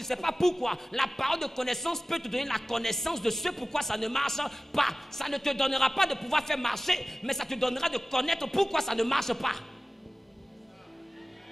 sais pas pourquoi? La parole de connaissance peut te donner la connaissance de ce pourquoi ça ne marche pas. Ça ne te donnera pas de pouvoir faire marcher, mais ça te donnera de connaître pourquoi ça ne marche pas.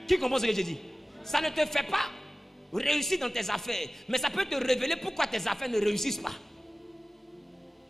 Qui comprend ce que j'ai dit? Ça ne te fait pas réussir dans tes affaires, mais ça peut te révéler pourquoi tes affaires ne réussissent pas.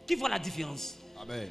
Qui voit la différence? Amen.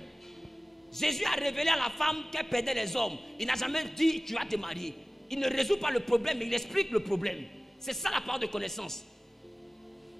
Jésus a révélé à la femme qu'elle perdait les hommes. Il n'a jamais dit tu vas te marier. Il ne résout pas le problème, mais il explique le problème. C'est ça la part de connaissance.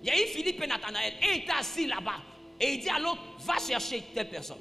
Il y a eu Philippe et Nathanaël. Un était assis là-bas. Et il dit à l'autre, va chercher telle personne.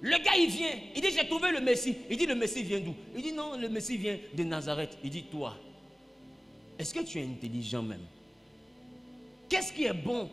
Le gars, il vient. Il dit, j'ai trouvé le Messie. Il dit, le Messie vient d'où? Il dit, non, le Messie vient de Nazareth. Il dit, toi, est-ce que tu es intelligent même? Qu'est-ce qui est bon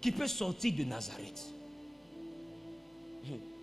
qui peut sortir de Nazareth?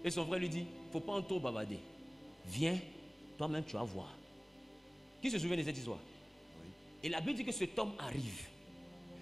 Et son frère lui dit, faut pas en trop babader. Viens, toi-même tu vas voir. Qui se souvient de cette histoire? Et la Bible dit que cet homme arrive.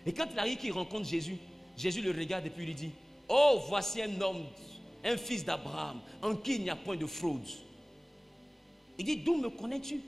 Et quand il arrive, qu'il rencontre Jésus, Jésus le regarde et puis lui dit, oh, voici un homme, un fils d'Abraham, en qui il n'y a point de fraude. Il dit, d'où me connais-tu?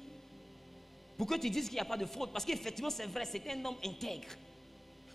Pour que tu dises qu'il n'y a pas de fraude. Parce qu'effectivement, c'est vrai, c'est un homme intègre.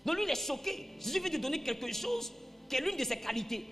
Donc lui, il est choqué. Jésus veut te donner quelque chose qui est l'une de ses qualités.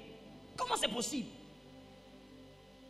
Comment c'est possible?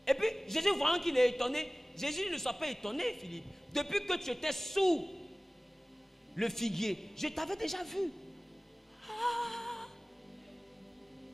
Et puis, Jésus, voyant qu'il est étonné, Jésus ne soit pas étonné, Philippe. Depuis que tu étais sous le figuier, je t'avais déjà vu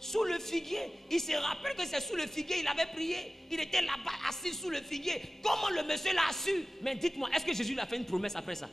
sous le figuier. Il se rappelle que c'est sous le figuier, il avait prié. Il était là-bas assis sous le figuier. Comment le monsieur l'a su? Mais dites-moi, est-ce que Jésus lui a fait une promesse après ça?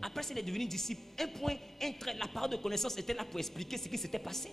Après, il est devenu disciple. Un point, un trait, la parole de connaissance était là pour expliquer ce qui s'était passé.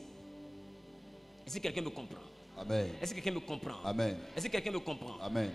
Est-ce que quelqu'un me comprend? Amen. Est-ce que quelqu'un me comprend? Amen. Est-ce que quelqu'un me comprend? Amen.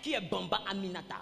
Qui est Bamba Aminata?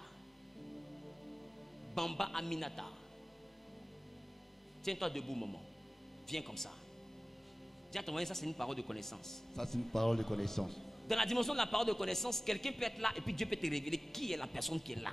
Bamba Aminata. Tiens-toi debout, maman. Viens comme ça. Dis à ton ça c'est une parole de connaissance. Ça, c'est une parole de connaissance. dans la dimension de la parole de connaissance, quelqu'un peut être là et puis Dieu peut te révéler qui est la personne qui est là.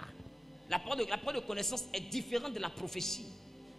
La parole de, la parole de connaissance est différente de la prophétie.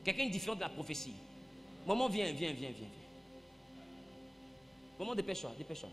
Quelqu'un est différent de la prophétie. Maman, viens, viens, viens, viens. viens. Maman, dépêche-toi, dépêche-toi.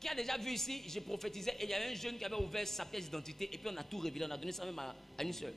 Qui a déjà vu ici, je prophétisais et il y avait un jeune qui avait ouvert sa pièce d'identité et puis on a tout révélé, on a donné ça même à, à une seule.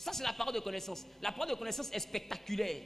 Ça, c'est la parole de connaissance. La parole de connaissance est spectaculaire.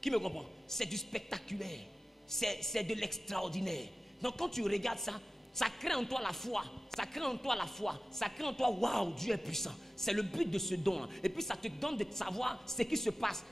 Qui me comprend? C'est du spectaculaire. C'est de l'extraordinaire. Donc quand tu regardes ça, ça crée en toi la foi. Ça crée en toi la foi. Ça crée en toi, waouh, Dieu est puissant. C'est le but de ce don. Et puis ça te donne de savoir ce qui se passe.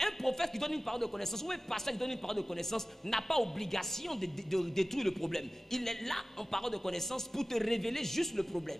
Un prophète qui donne une parole de connaissance ou un pasteur qui donne une parole de connaissance n'a pas obligation de détruire le problème. Il est là en parole de connaissance pour te révéler juste le problème.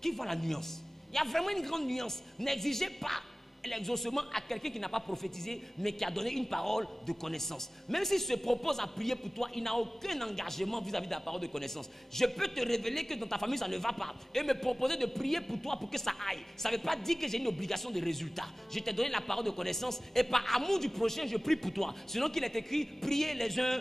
Qui voit la nuance? Il y a vraiment une grande nuance. N'exigez pas l'exaucement à quelqu'un qui n'a pas prophétisé, mais qui a donné une parole de connaissance. Même s'il se propose à prier pour toi, il n'a aucun engagement vis-à-vis de la parole de connaissance. Je peux te révéler que dans ta famille, ça ne va pas. Et me proposer de prier pour toi pour que ça aille. Ça ne veut pas dire que j'ai une obligation de résultat. Je t'ai donné la parole de connaissance et par amour du prochain, je prie pour toi. Sinon qu'il est écrit, priez les uns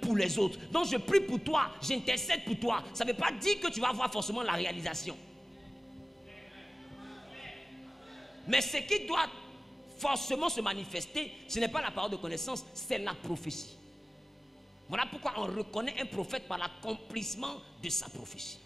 pour les autres. Donc je prie pour toi, j'intercède pour toi. Ça ne veut pas dire que tu vas avoir forcément la réalisation. Mais ce qui doit forcément se manifester, ce n'est pas la parole de connaissance, c'est la prophétie. Voilà pourquoi on reconnaît un prophète par l'accomplissement de sa prophétie.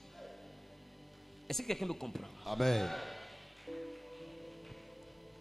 Est-ce que quelqu'un me comprend? Amen.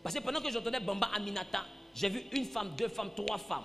Parce que pendant que j'entendais Bamba Aminata, j'ai vu une femme, deux femmes, trois femmes.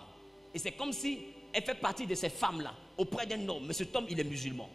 Et c'est comme si elle fait partie de ces femmes-là, auprès d'un homme. Mais cet homme, il est musulman.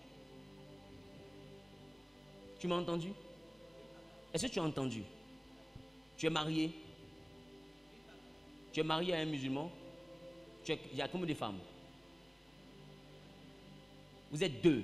Tu m'as entendu? Est-ce que tu as entendu? Tu es marié Tu es marié à un musulman Tu es- Il y a combien de femmes? Vous êtes deux.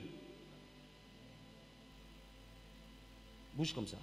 Bouge comme ça.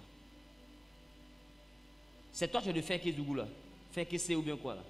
C'est toi qui as de faire Kézougou là. Faire Kessé ou bien quoi là?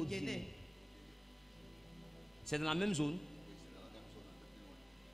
De. euh. C'est dans la même zone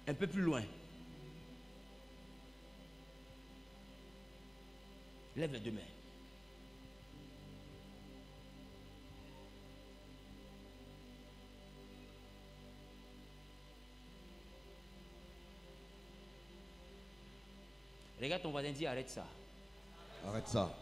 Un peu plus loin. Lève les deux mains. Regarde ton voisin, dis arrête ça. Arrête ça.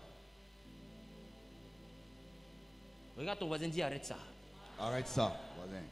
Regarde ton voisin, dis arrête ça. Arrête ça, voisin.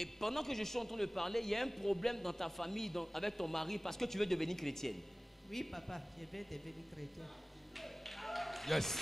Et pendant que je suis en train de parler, il y a un problème dans ta famille, dans- avec ton mari, parce que tu veux devenir chrétienne. Oui, papa, je vais devenir chrétien. Yes.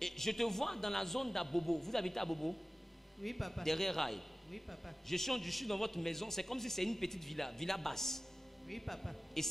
Et je te vois dans la zone d'Abobo. Vous habitez à Bobo, Oui, papa. derrière Rail. Oui, papa. Je suis, je suis dans votre maison, c'est comme si c'est une petite villa, villa basse. Oui, papa. Et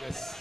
Yes.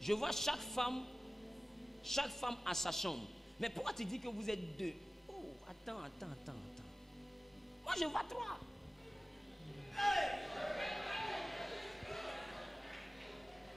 je vois chaque femme, chaque femme à sa chambre. Mais pourquoi tu dis que vous êtes deux? Oh, attends, attends, attends, attends. Moi, je vois trois.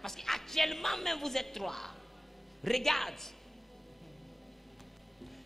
Parce qu'actuellement même, vous êtes trois. Regarde.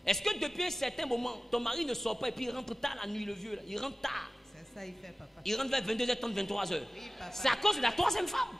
Est-ce que depuis un certain moment, ton mari ne sort pas et puis il rentre tard la nuit, le vieux là, Il rentre tard. C'est ça, il fait, papa. Il rentre vers 22h30, 23h. Oui, papa. C'est à cause de la troisième femme.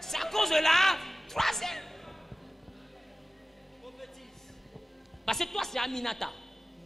C'est à cause de la troisième. Parce que toi, c'est Aminata.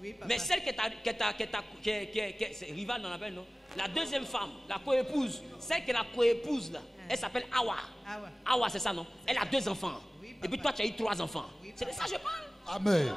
Oui, papa. Mais celle qui est ta, qui est ta- qui est ta- qui est- qui est- qui est- c'est rival, on appelle, non? La deuxième femme, la coépouse, celle qui est la coépouse, là, elle s'appelle Awa. Awa. Awa, c'est ça, non? Elle a deux enfants. Oui, Et puis toi, tu as eu trois enfants. Oui, c'est de ça que je parle. Amen.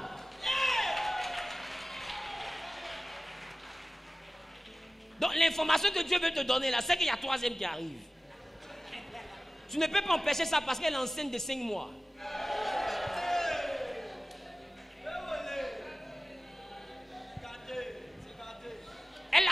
Donc l'information que Dieu veut te donner là, c'est qu'il y a troisième qui arrive. Tu ne peux pas empêcher ça parce qu'elle est enceinte de 5 mois.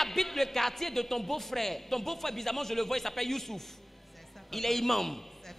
Habite le quartier de ton beau-frère. Ton beau-frère, bizarrement, je le vois, il s'appelle Youssouf. Ça. Il est imam. Ça.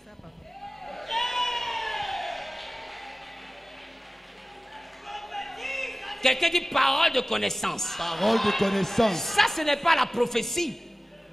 Quelqu'un dit parole de connaissance. Parole de connaissance. Ça, ce n'est pas la prophétie.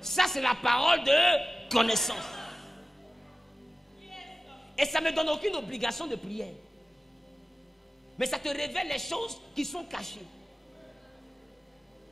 Ça, c'est la parole de connaissance. Et ça ne me donne aucune obligation de prière. Mais ça te révèle les choses qui sont cachées.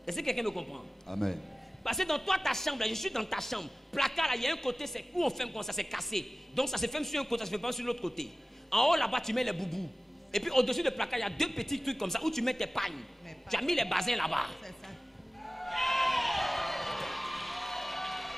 Est-ce que quelqu'un me comprend? Amen. Parce que dans toi, ta chambre, là, je suis dans ta chambre. Placard, là, il y a un côté, c'est où on ferme comme ça, c'est cassé. Donc ça se ferme sur un côté, ça se ferme pas sur l'autre côté. En haut, là-bas, tu mets les boubous. Et puis au-dessus du placard, il y a deux petits trucs comme ça où tu mets tes pagnes. Tu as mis les basins là-bas. C'est ça.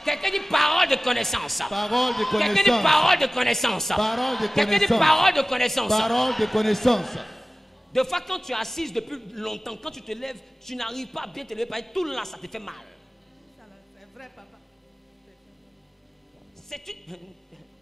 Quelqu'un dit parole de connaissance. Parole de Quelqu'un dit connaissance. parole de connaissance. Parole de Quelqu'un dit connaissance. parole de connaissance. Parole de connaissance. Des fois, quand tu es assise depuis longtemps, quand tu te lèves, tu n'arrives pas à bien te lever tout là, ça te fait mal. C'est vrai, papa. C'est une.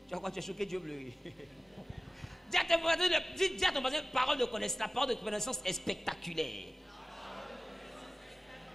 Tu vois quoi, tu es choqué, Dieu bleu. Dis à, ton voisin, dis- dis à ton voisin, parole de connaissance. La parole de connaissance est spectaculaire.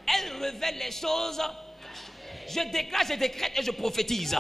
Elle révèle les choses. Je déclare, je décrète et je prophétise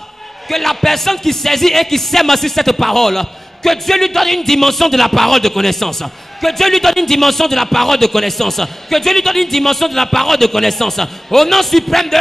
que la personne qui saisit et qui sème sur cette parole, que Dieu lui donne une dimension de la parole de connaissance. Que Dieu lui donne une dimension de la parole de connaissance. Que Dieu lui donne une dimension de la parole de connaissance. Au nom suprême de...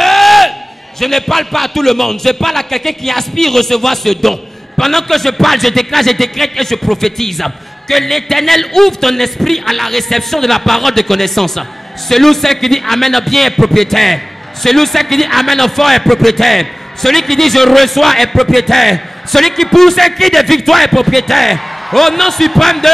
Je ne parle pas à tout le monde. Je parle à quelqu'un qui aspire recevoir ce don. Pendant que je parle, je déclare, je décrète et je prophétise que l'Éternel ouvre ton esprit à la réception de la parole de connaissance. Celui qui dit Amen bien est propriétaire. Celui qui dit Amen fort est propriétaire. Celui qui dit Je reçois est propriétaire. Celui qui pousse un cri de victoire est propriétaire. Au nom suprême de...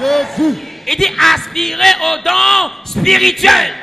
Jésus. Il dit aspirer aux dons spirituels.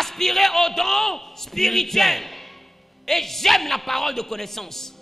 Aspirer aux dons spirituels. Et j'aime la parole de connaissance.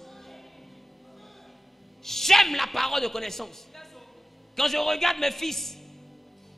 J'aime la parole de connaissance. Quand je regarde mes fils,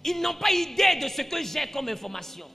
ils n'ont pas idée de ce que j'ai comme information.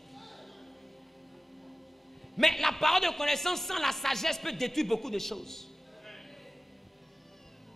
Mais la parole de connaissance sans la sagesse peut détruire beaucoup de choses.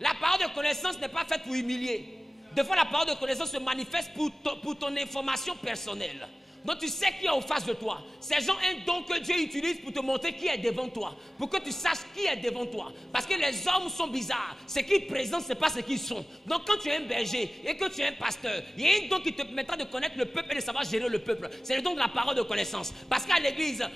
La parole de connaissance n'est pas faite pour humilier. Des fois, la parole de connaissance se manifeste pour ton, pour ton information personnelle. Donc, tu sais qui est en face de toi. Ces gens un don que Dieu utilise pour te montrer qui est devant toi. Pour que tu saches qui est devant toi. Parce que les hommes sont bizarres. Ce qu'ils présentent, ce n'est pas ce qu'ils sont. Donc, quand tu es un berger et que tu es un pasteur, il y a un don qui te permettra de connaître le peuple et de savoir gérer le peuple. C'est le don de la parole de connaissance. Parce qu'à l'église,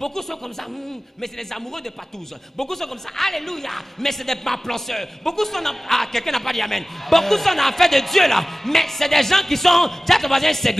beaucoup sont comme ça, hum, mais c'est les amoureux de patouze. Beaucoup sont comme ça, alléluia, mais c'est des planceurs. Beaucoup sont dans... Ah, quelqu'un n'a pas dit amen. Beaucoup sont dans l'affaire de Dieu là, mais c'est des gens qui sont, ton voisin, c'est.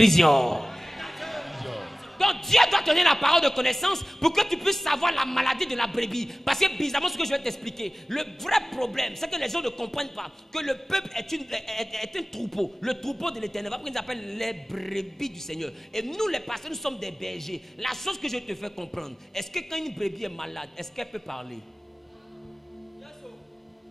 Donc Dieu doit te donner la parole de connaissance pour que tu puisses savoir la maladie de la brebis. Parce que bizarrement, ce que je vais t'expliquer, le vrai problème, c'est que les gens ne comprennent pas que le peuple est, un troupeau, le troupeau de l'éternel. Après, ils appellent les brebis du Seigneur. Et nous, les pasteurs, nous sommes des bergers. La chose que je te fais comprendre, est-ce que quand une brebis est malade, est-ce qu'elle peut parler?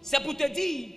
C'est pour te dire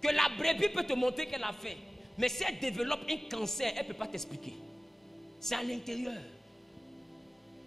que la brebis peut te montrer qu'elle a faim. Mais si elle développe un cancer, elle ne peut pas t'expliquer. C'est à l'intérieur.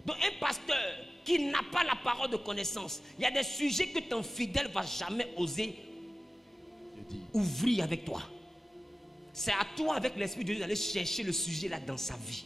Donc un pasteur qui n'a pas la parole de connaissance, il y a des sujets que ton fidèle va jamais oser ouvrir avec toi. C'est à toi, avec l'Esprit de Dieu, d'aller chercher le sujet là dans sa vie.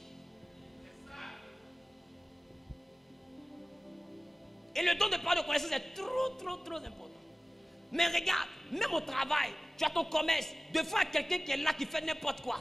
Et le don de parole de connaissance est trop, trop, trop important. Mais regarde, même au travail, tu as ton commerce. Fois, quelqu'un qui est là qui fait n'importe quoi.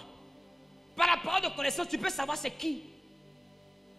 Par la parole de connaissance, tu peux savoir c'est qui.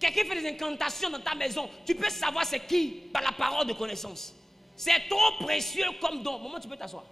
Quelqu'un fait des incantations dans ta maison, tu peux savoir c'est qui par la parole de connaissance. C'est trop précieux comme don. Moment, tu peux t'asseoir.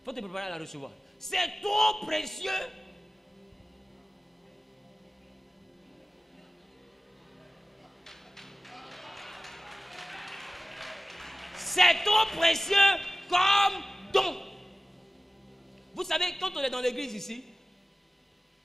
Il faut te préparer à la recevoir. C'est trop précieux. C'est trop précieux comme don. Vous savez, quand on est dans l'église ici,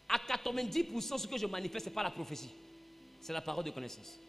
à 90%, ce que je manifeste, ce n'est pas la prophétie. C'est la parole de connaissance.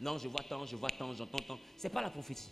Non, je vois tant, je vois tant, j'entends tant. Ce n'est pas la prophétie.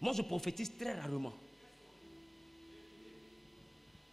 Moi, je prophétise très rarement.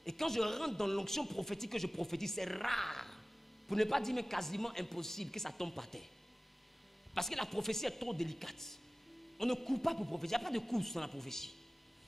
Et quand je rentre dans l'onction prophétique que je prophétise, c'est rare. Pour ne pas dire mais quasiment impossible que ça tombe par terre. Parce que la prophétie est trop délicate. On ne court pas pour prophétiser. Il n'y a pas de course dans la prophétie.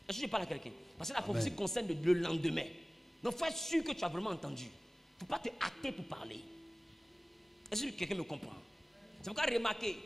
Est-ce que je parle à quelqu'un? Parce que la prophétie concerne le, le lendemain. Donc, il faut être sûr que tu as vraiment entendu. Ne faut pas te hâter pour parler. Est-ce que quelqu'un me comprend? C'est pourquoi remarquez,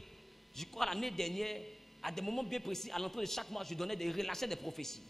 je crois l'année dernière, à des moments bien précis, à l'entrée de chaque mois, je donnais des relâchais des prophéties.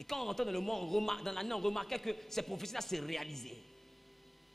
Et quand on rentrait dans le mois, on remar- dans l'année, on remarquait que ces prophéties-là se réalisaient.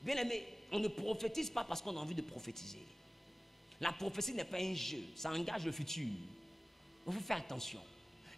Bien aimé, on ne prophétise pas parce qu'on a envie de prophétiser. La prophétie n'est pas un jeu, ça engage le futur. Il faut faire attention.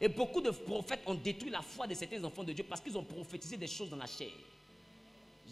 Et beaucoup de prophètes ont détruit la foi de certains enfants de Dieu parce qu'ils ont prophétisé des choses dans la chair.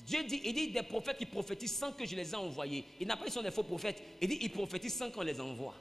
Dieu dit, il dit des prophètes qui prophétisent sans que je les ai envoyés. Il n'a pas dit qu'ils sont des faux prophètes. Il dit ils prophétisent sans qu'on les envoie.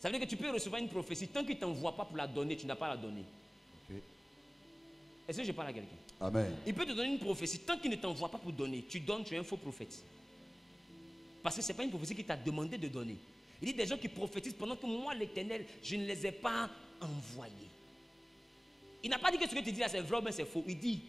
Ça veut dire que tu peux recevoir une prophétie. Tant qu'il ne t'envoie pas pour la donner, tu n'as pas à la donner. Est-ce que je parle à quelqu'un? Amen. Il peut te donner une prophétie. Tant qu'il ne t'envoie pas pour donner, tu donnes, tu es un faux prophète. Parce que ce n'est pas une prophétie qu'il t'a demandé de donner. Il dit des gens qui prophétisent pendant que moi, l'éternel, je ne les ai pas envoyés. Il n'a pas dit que ce que tu dis là, c'est vrai, mais c'est faux. Il dit,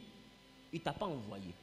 il ne t'a pas envoyé.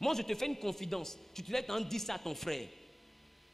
Moi, je te fais une confidence. Tu te lèves en dis ça à ton frère.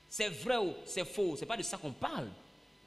C'est vrai ou c'est faux? Ce n'est pas de ça qu'on parle.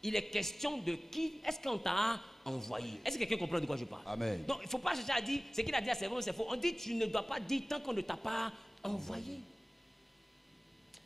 Il est question de qui est-ce qu'on t'a envoyé? Est-ce que quelqu'un comprend de quoi je parle? Amen. Donc, il ne faut pas chercher à dire ce qu'il a dit, c'est vrai ou c'est faux. On dit tu ne dois pas dire tant qu'on ne t'a pas envoyé.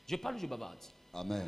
Je parle ou je bavarde Amen.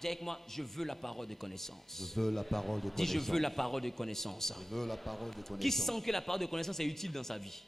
Dis avec moi, je veux la parole de connaissance. Je veux la parole de Dis, connaissance. je veux la parole de connaissance. Je veux la parole de connaissance. Qui sent que la parole de connaissance est utile dans sa vie?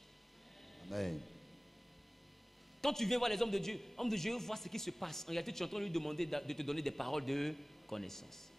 Amen. Quand tu viens voir les hommes de Dieu, homme de Dieu, vois ce qui se passe. En réalité, tu es en train de lui demander de te donner des paroles de connaissance.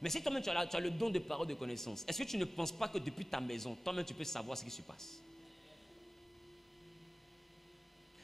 Mais si toi-même tu as, le don de parole de connaissance, est-ce que tu ne penses pas que depuis ta maison, toi-même tu peux savoir ce qui se passe?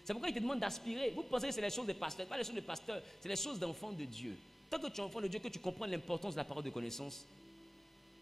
C'est pourquoi il te demande d'aspirer. Vous pensez que c'est les choses des pasteurs, pas les choses des pasteurs, c'est les choses d'enfants de Dieu. Tant que tu es enfant de Dieu, que tu comprends l'importance de la parole de connaissance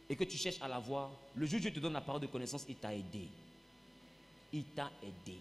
et que tu cherches à la voir, le jour où Dieu te donne la parole de connaissance, il t'a aidé. Il t'a aidé.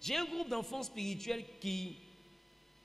J'ai un groupe d'enfants spirituels qui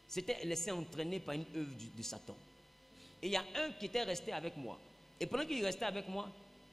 s'était laissé entraîner par une œuvre de Satan. Et il y a un qui était resté avec moi. Et pendant qu'il restait avec moi,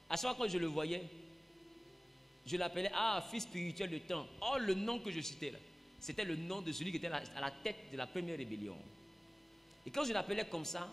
à chaque fois que je le voyais, je l'appelais Ah, fils spirituel de temps. Oh, le nom que je citais là, c'était le nom de celui qui était à la- tête de la première rébellion. Et quand je l'appelais comme ça,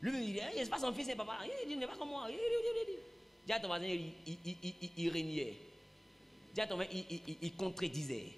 lui me disait Eh, C'est pas son fils, c'est papa. Il n'est pas comme moi. Il, il, il- il régnait. Il, il- il- contredisait.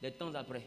Des temps après,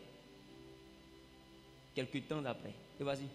quelques temps après, et vas-y,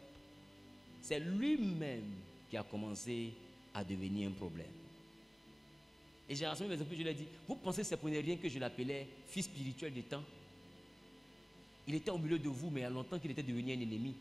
c'est lui-même qui a commencé à devenir un problème. Et j'ai rassemblé mes enfants, je leur ai dit, vous pensez que c'est pour rien que je l'appelais fils spirituel des temps? Il était au milieu de vous, mais il y a longtemps qu'il était devenu un ennemi.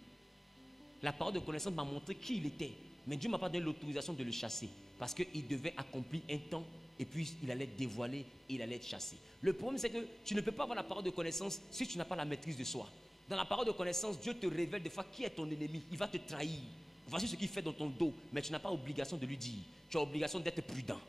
La parole de connaissance m'a montré qui il était. Mais Dieu ne m'a pas donné l'autorisation de le chasser. Parce qu'il devait accomplir un temps et puis il allait être dévoilé et il allait être chassé. Le problème, c'est que tu ne peux pas avoir la parole de connaissance si tu n'as pas la maîtrise de soi. Dans la parole de connaissance, Dieu te révèle des fois qui est ton ennemi. Il va te trahir. Voici ce qu'il fait dans ton dos. Mais tu n'as pas obligation de lui dire. Tu as obligation d'être prudent.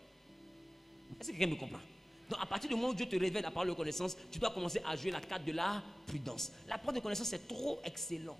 Est-ce que quelqu'un me comprend? Donc, à partir du moment où Dieu te révèle la parole de connaissance, tu dois commencer à jouer la carte de la prudence. La parole de connaissance est trop excellente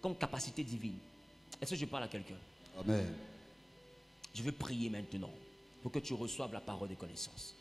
comme capacité divine. Est-ce que je parle à quelqu'un? Amen. Je veux prier maintenant que tu reçoives la parole de connaissance.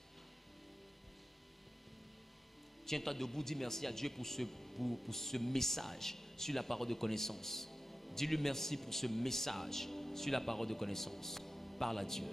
Tiens-toi debout, dis merci à Dieu pour ce, pour, ce message sur la parole de connaissance. Dis-lui merci pour ce message sur la parole de connaissance. Parle à Dieu.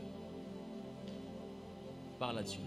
Parle à Dieu.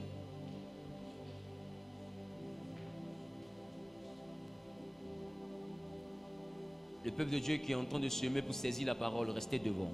Le peuple de Dieu qui est en train de semer pour saisir la parole, restez devant.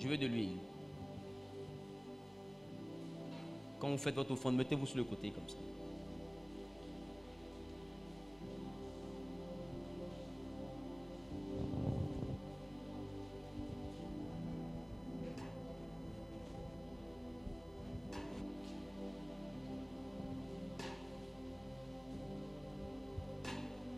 Je veux de l'huile. Quand vous faites votre offrande, mettez-vous sur le côté comme ça.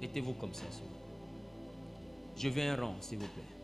Mettez-vous comme ça. Je veux un rang, s'il vous plaît.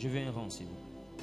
Je veux un rang, s'il vous.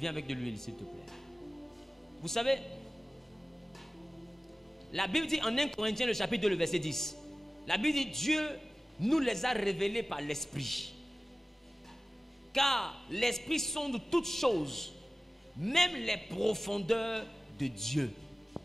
Viens avec de l'huile, s'il te plaît. Vous savez, la Bible dit en 1 Corinthiens, le chapitre 2, le verset 10. La Bible dit Dieu nous les a révélés par l'Esprit. Car l'Esprit sonde toutes choses, même les profondeurs de Dieu.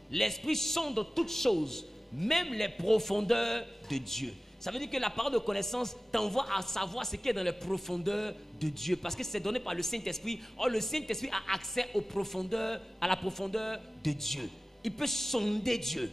L'Esprit sonde toutes choses, même les profondeurs de Dieu. Ça veut dire que la parole de connaissance t'envoie à savoir ce qui est dans les profondeurs de Dieu. Parce que c'est donné par le Saint-Esprit. Or, le Saint-Esprit a accès aux profondeurs, à la profondeur de Dieu. Il peut sonder Dieu.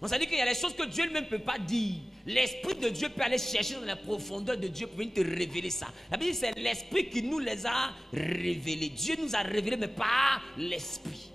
Donc, ça veut dire qu'il y a des choses que Dieu lui-même ne peut pas dire. L'Esprit de Dieu peut aller chercher dans la profondeur de Dieu pour venir te révéler ça. La Bible dit c'est l'Esprit qui nous les a révélés. Dieu nous a révélés, mais pas l'Esprit.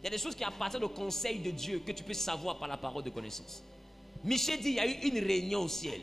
Il y a des choses qui appartiennent au conseil de Dieu que tu peux savoir par la parole de connaissance. Michel dit il y a eu une réunion au ciel.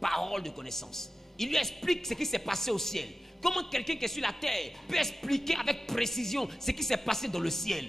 Parole de connaissance. Il lui explique ce qui s'est passé au ciel. Comment quelqu'un qui est sur la terre peut expliquer avec précision ce qui s'est passé dans le ciel?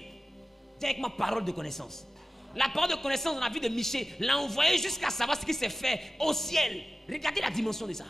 Dis avec ma parole de connaissance. La parole de connaissance dans la vie de Michel l'a envoyé jusqu'à savoir ce qui s'est fait au ciel. Regardez la dimension de ça.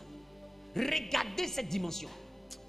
Regardez cette dimension.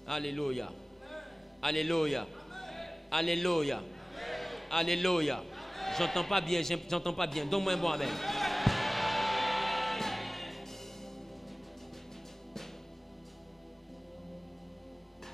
Alléluia. Alléluia. Alléluia. Alléluia. J'entends pas bien, j'entends pas bien. Donne-moi un bon amen.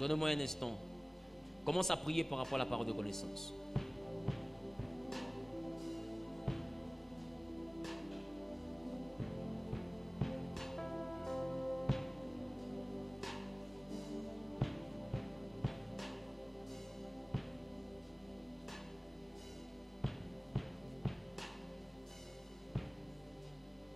Donne-moi un instant. Commence à prier par rapport à la parole de connaissance.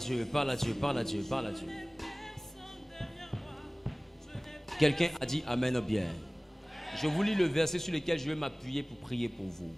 Dieu, parle à Dieu, parle à Dieu, parle à Dieu. Quelqu'un a dit Amen bien. Je vous lis le verset sur lequel je vais m'appuyer pour prier pour vous.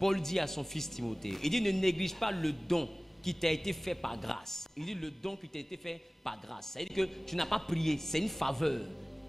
Paul dit à son fils Timothée, il dit ne néglige pas le don qui t'a été fait par grâce. Il dit le don qui t'a été fait par grâce. Ça veut dire que tu n'as pas prié, c'est une faveur.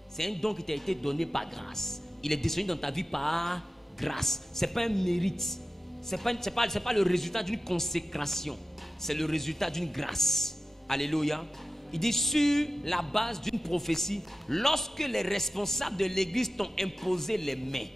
C'est un don qui t'a été donné par grâce. Il est descendu dans ta vie par grâce. Ce n'est pas un mérite. Ce n'est pas, pas, pas le résultat d'une consécration. C'est le résultat d'une grâce. Alléluia. Il dit sur la base d'une prophétie, lorsque les responsables de l'église t'ont imposé les mains.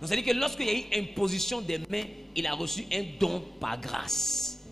C'est-à-dire que lorsqu'il y a eu imposition des mains, il a reçu un don par grâce.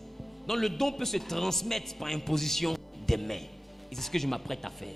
Donc le don peut se transmettre par imposition des mains. Et c'est ce que je m'apprête à faire.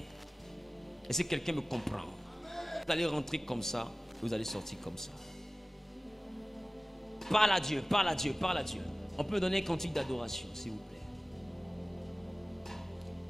Et si quelqu'un me comprend, vous allez rentrer comme ça, vous allez sortir comme ça. Parle à Dieu, parle à Dieu, parle à Dieu. On peut donner un cantique d'adoration, s'il vous plaît.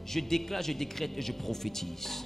Je déclare, je décrète et je prophétise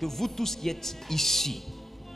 que vous tous qui êtes ici,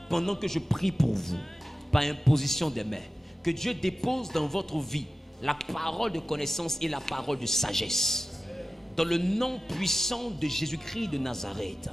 pendant que je prie pour vous, par imposition des mains, que Dieu dépose dans votre vie la parole de connaissance et la parole de sagesse. Dans le nom puissant de Jésus-Christ de Nazareth,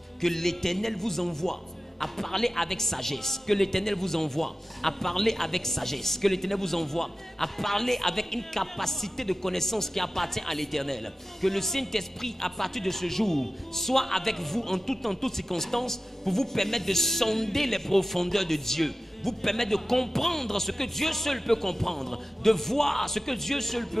que l'Éternel vous envoie à parler avec sagesse, que l'Éternel vous envoie à parler avec sagesse, que l'Éternel vous envoie à parler avec une capacité de connaissance qui appartient à l'Éternel. Que le Saint-Esprit, à partir de ce jour, soit avec vous en tout en toutes circonstances pour vous permettre de sonder les profondeurs de Dieu, vous permet de comprendre ce que Dieu seul peut comprendre, de voir ce que Dieu seul peut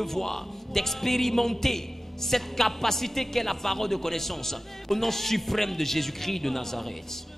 voir, d'expérimenter cette capacité qu'est la parole de connaissance au nom suprême de Jésus-Christ de Nazareth.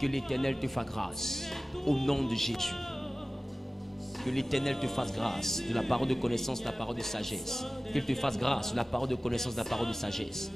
Que l'Éternel te fasse grâce au nom de Jésus. Que l'Éternel te fasse grâce de la parole de connaissance, de la parole de sagesse. Qu'il te fasse grâce de la parole de connaissance, de la parole de sagesse.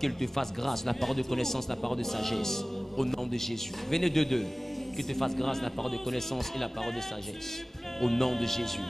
Qu'il te fasse grâce de la parole de connaissance, de la parole de sagesse. Au nom de Jésus. Venez de deux. Qu'il te fasse grâce de la parole de connaissance et la parole de sagesse. Au nom de Jésus.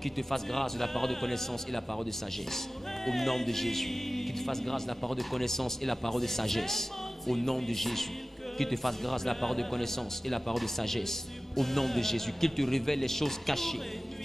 Qu'il te fasse grâce de la parole de connaissance et la parole de sagesse. Au nom de Jésus. Qu'il te fasse grâce de la parole de connaissance et la parole de sagesse. Au nom de Jésus. Qu'il te fasse grâce la parole de connaissance et la parole de sagesse. Au nom de Jésus. Qu'il te révèle les choses cachées.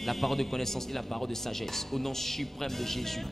La parole de connaissance et la parole de sagesse. Au nom suprême de Jésus.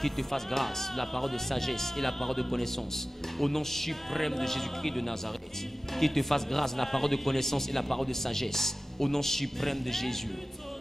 Qu'il te fasse grâce la parole de sagesse et la parole de connaissance. Au nom suprême de Jésus-Christ de Nazareth. Qu'il te fasse grâce la parole de connaissance et la parole de sagesse. Au nom suprême de Jésus.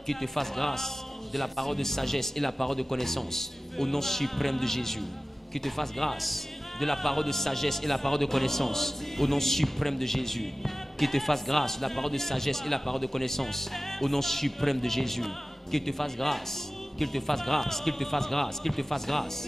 Qu'il te fasse grâce de la parole de sagesse et la parole de connaissance. Au nom suprême de Jésus. Qu'il te fasse grâce de la parole de sagesse et la parole de connaissance. Au nom suprême de Jésus. Qu'il te fasse grâce la parole de sagesse et la parole de connaissance. Au nom suprême de Jésus. Qu'il te fasse grâce. Qu'il te fasse grâce. Qu'il te fasse grâce. Qu'il te fasse grâce.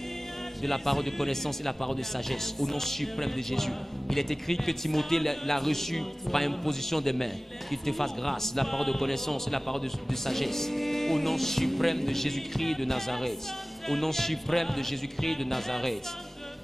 de la parole de connaissance et la parole de sagesse. Au nom suprême de Jésus. Il est écrit que Timothée l'a- reçu par imposition des mains. Qu'il te fasse grâce, la parole de connaissance et la parole de sagesse. Au nom suprême de Jésus-Christ de Nazareth. Au nom suprême de Jésus-Christ de Nazareth.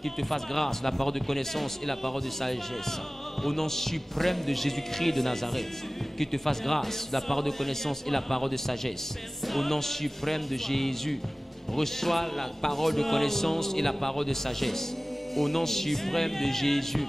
Qu'il te fasse grâce, la parole de connaissance et la parole de sagesse. Au nom suprême de Jésus-Christ de Nazareth. Qu'il te fasse grâce, la parole de connaissance et la parole de sagesse. Au nom suprême de Jésus. Reçois la parole de connaissance et la parole de sagesse. Au nom suprême de Jésus.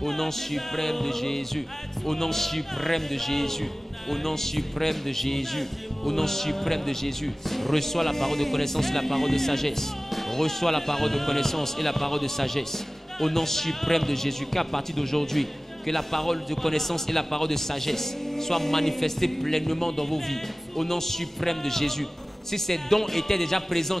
Au nom suprême de Jésus. Au nom suprême de Jésus. Au nom suprême de Jésus. Au nom suprême de Jésus. Reçois la parole de connaissance et la parole de sagesse. Reçois la parole de connaissance et la parole de sagesse. Au nom suprême de Jésus. Qu'à partir d'aujourd'hui, que la parole de connaissance et la parole de sagesse soient manifestées pleinement dans vos vies. Au nom suprême de Jésus. Si ces dons étaient déjà présents,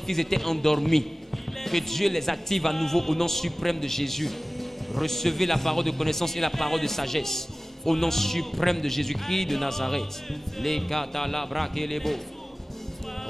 qu'ils étaient endormis, que Dieu les active à nouveau au nom suprême de Jésus. Recevez la parole de connaissance et la parole de sagesse. Au nom suprême de Jésus-Christ de Nazareth. Les.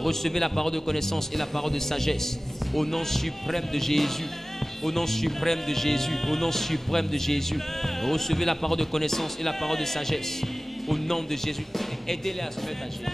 Recevez la parole de connaissance et la parole de sagesse. Au nom suprême de Jésus. Au nom suprême de Jésus. Au nom suprême de Jésus. Recevez la parole de connaissance et la parole de sagesse. Au nom de Jésus. Aidez-les à se mettre à genoux.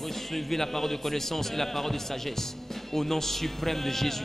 Recevez la parole de connaissance et la parole de sagesse. Au nom suprême de Jésus.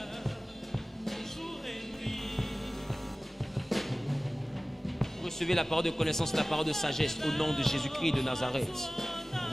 Recevez la parole de connaissance et la parole de sagesse au nom de Jésus-Christ de Nazareth.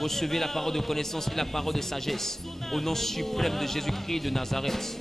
Recevez la parole de connaissance et la parole de sagesse au nom suprême de Jésus-Christ de Nazareth.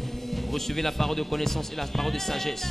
Recevez la parole de connaissance et la parole de sagesse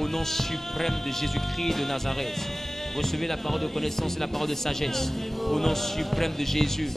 au nom suprême de Jésus-Christ de Nazareth. Recevez la parole de connaissance et la parole de sagesse au nom suprême de Jésus.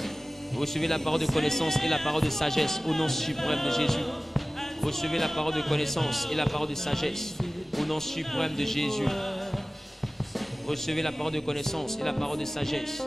Recevez la parole de connaissance et la parole de sagesse au nom suprême de Jésus. Recevez la parole de connaissance et la parole de sagesse au nom suprême de Jésus. Recevez la parole de connaissance et la parole de sagesse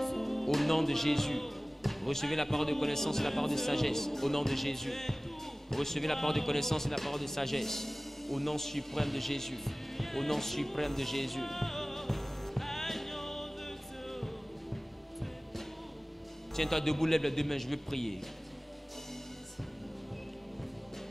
au nom de Jésus. Recevez la parole de connaissance et la parole de sagesse au nom de Jésus. Recevez la parole de connaissance et la parole de sagesse au nom suprême de Jésus. Au nom suprême de Jésus. Tiens-toi debout, lève les deux mains, je veux prier.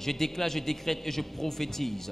Je déclare, je décrète et je prophétise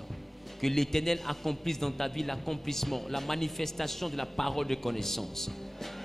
que l'Éternel accomplisse dans ta vie l'accomplissement, la manifestation de la parole de connaissance.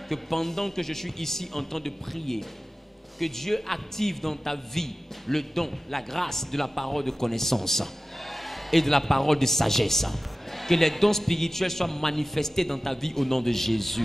Que pendant que je suis ici en train de prier, que Dieu active dans ta vie le don, la grâce de la parole de connaissance et de la parole de sagesse. Que les dons spirituels soient manifestés dans ta vie au nom de Jésus.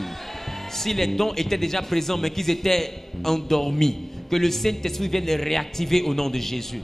Si les dons étaient déjà présents mais qu'ils étaient endormis, que le Saint-Esprit vienne les réactiver au nom de Jésus.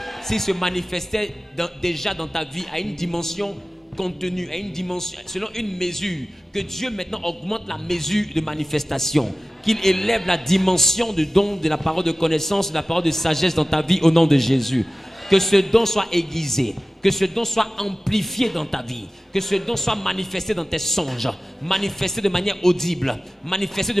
S'ils se manifestaient dans- déjà dans ta vie à une dimension contenue, à une dimension, selon une mesure, que Dieu maintenant augmente la mesure de manifestation, qu'il élève la dimension de don de la parole de connaissance, de la parole de sagesse dans ta vie au nom de Jésus. Que ce don soit aiguisé, que ce don soit amplifié dans ta vie, que ce don soit manifesté dans tes songes, manifesté de manière audible, manifesté de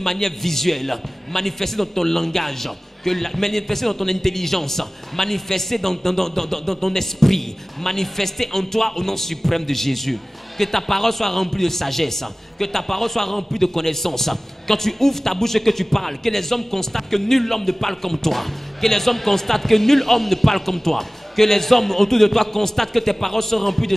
manière visuelle, manifesté dans ton langage, que la- manifesté dans ton intelligence, manifesté dans, ton esprit, manifesté en toi au nom suprême de Jésus. Que ta parole soit remplie de sagesse, que ta parole soit remplie de connaissance. Quand tu ouvres ta bouche et que tu parles, que les hommes constatent que nul homme ne parle comme toi. Que les hommes constatent que nul homme ne parle comme toi. Que les hommes autour de toi constatent que tes paroles sont remplies de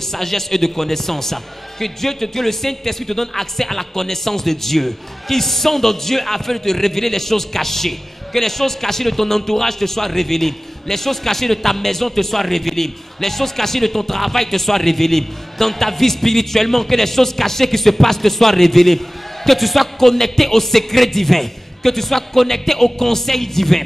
sagesse et de connaissance. Que Dieu, te, le Saint-Esprit te donne accès à la connaissance de Dieu. Sont dans Dieu afin de te révéler les choses cachées. Que les choses cachées de ton entourage te soient révélées. Les choses cachées de ta maison te soient révélées. Les choses cachées de ton travail te soient révélées. Dans ta vie spirituellement, que les choses cachées qui se passent te soient révélées. Que tu sois connecté au secret divin. Que tu sois connecté au conseil divin.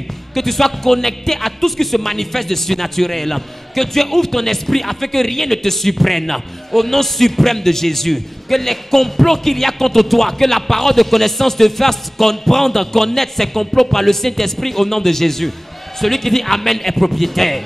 Que tu sois connecté à tout ce qui se manifeste de surnaturel. Que Dieu ouvre ton esprit afin que rien ne te surprenne. Au nom suprême de Jésus. Que les complots qu'il y a contre toi, que la parole de connaissance te fasse comprendre, connaître ces complots par le Saint-Esprit au nom de Jésus. Celui qui dit Amen est propriétaire.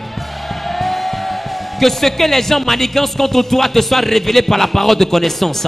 Que ce que les gens manigancent contre toi te soit révélé par la parole de connaissance.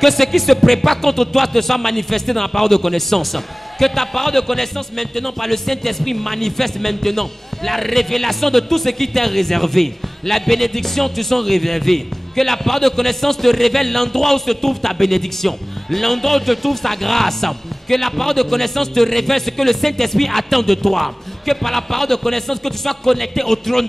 Que ce qui se prépare contre toi te soit manifesté dans la parole de connaissance. Que ta parole de connaissance maintenant par le Saint-Esprit manifeste maintenant la révélation de tout ce qui t'est réservé. La bénédiction te sont réservées. Que la parole de connaissance te révèle l'endroit où se trouve ta bénédiction. L'endroit où se trouve sa grâce. Que la parole de connaissance te révèle ce que le Saint-Esprit attend de toi. que par la parole de connaissance, que tu sois connecté au trône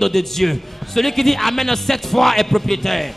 de Dieu. Celui qui dit Amen cette fois est propriétaire.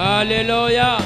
Alléluia.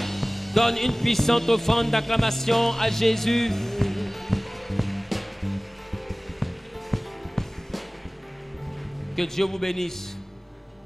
Donne une puissante offrande d'acclamation à Jésus. Que Dieu vous bénisse.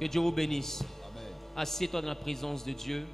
Que Dieu vous bénisse. Assieds-toi dans la présence de Dieu.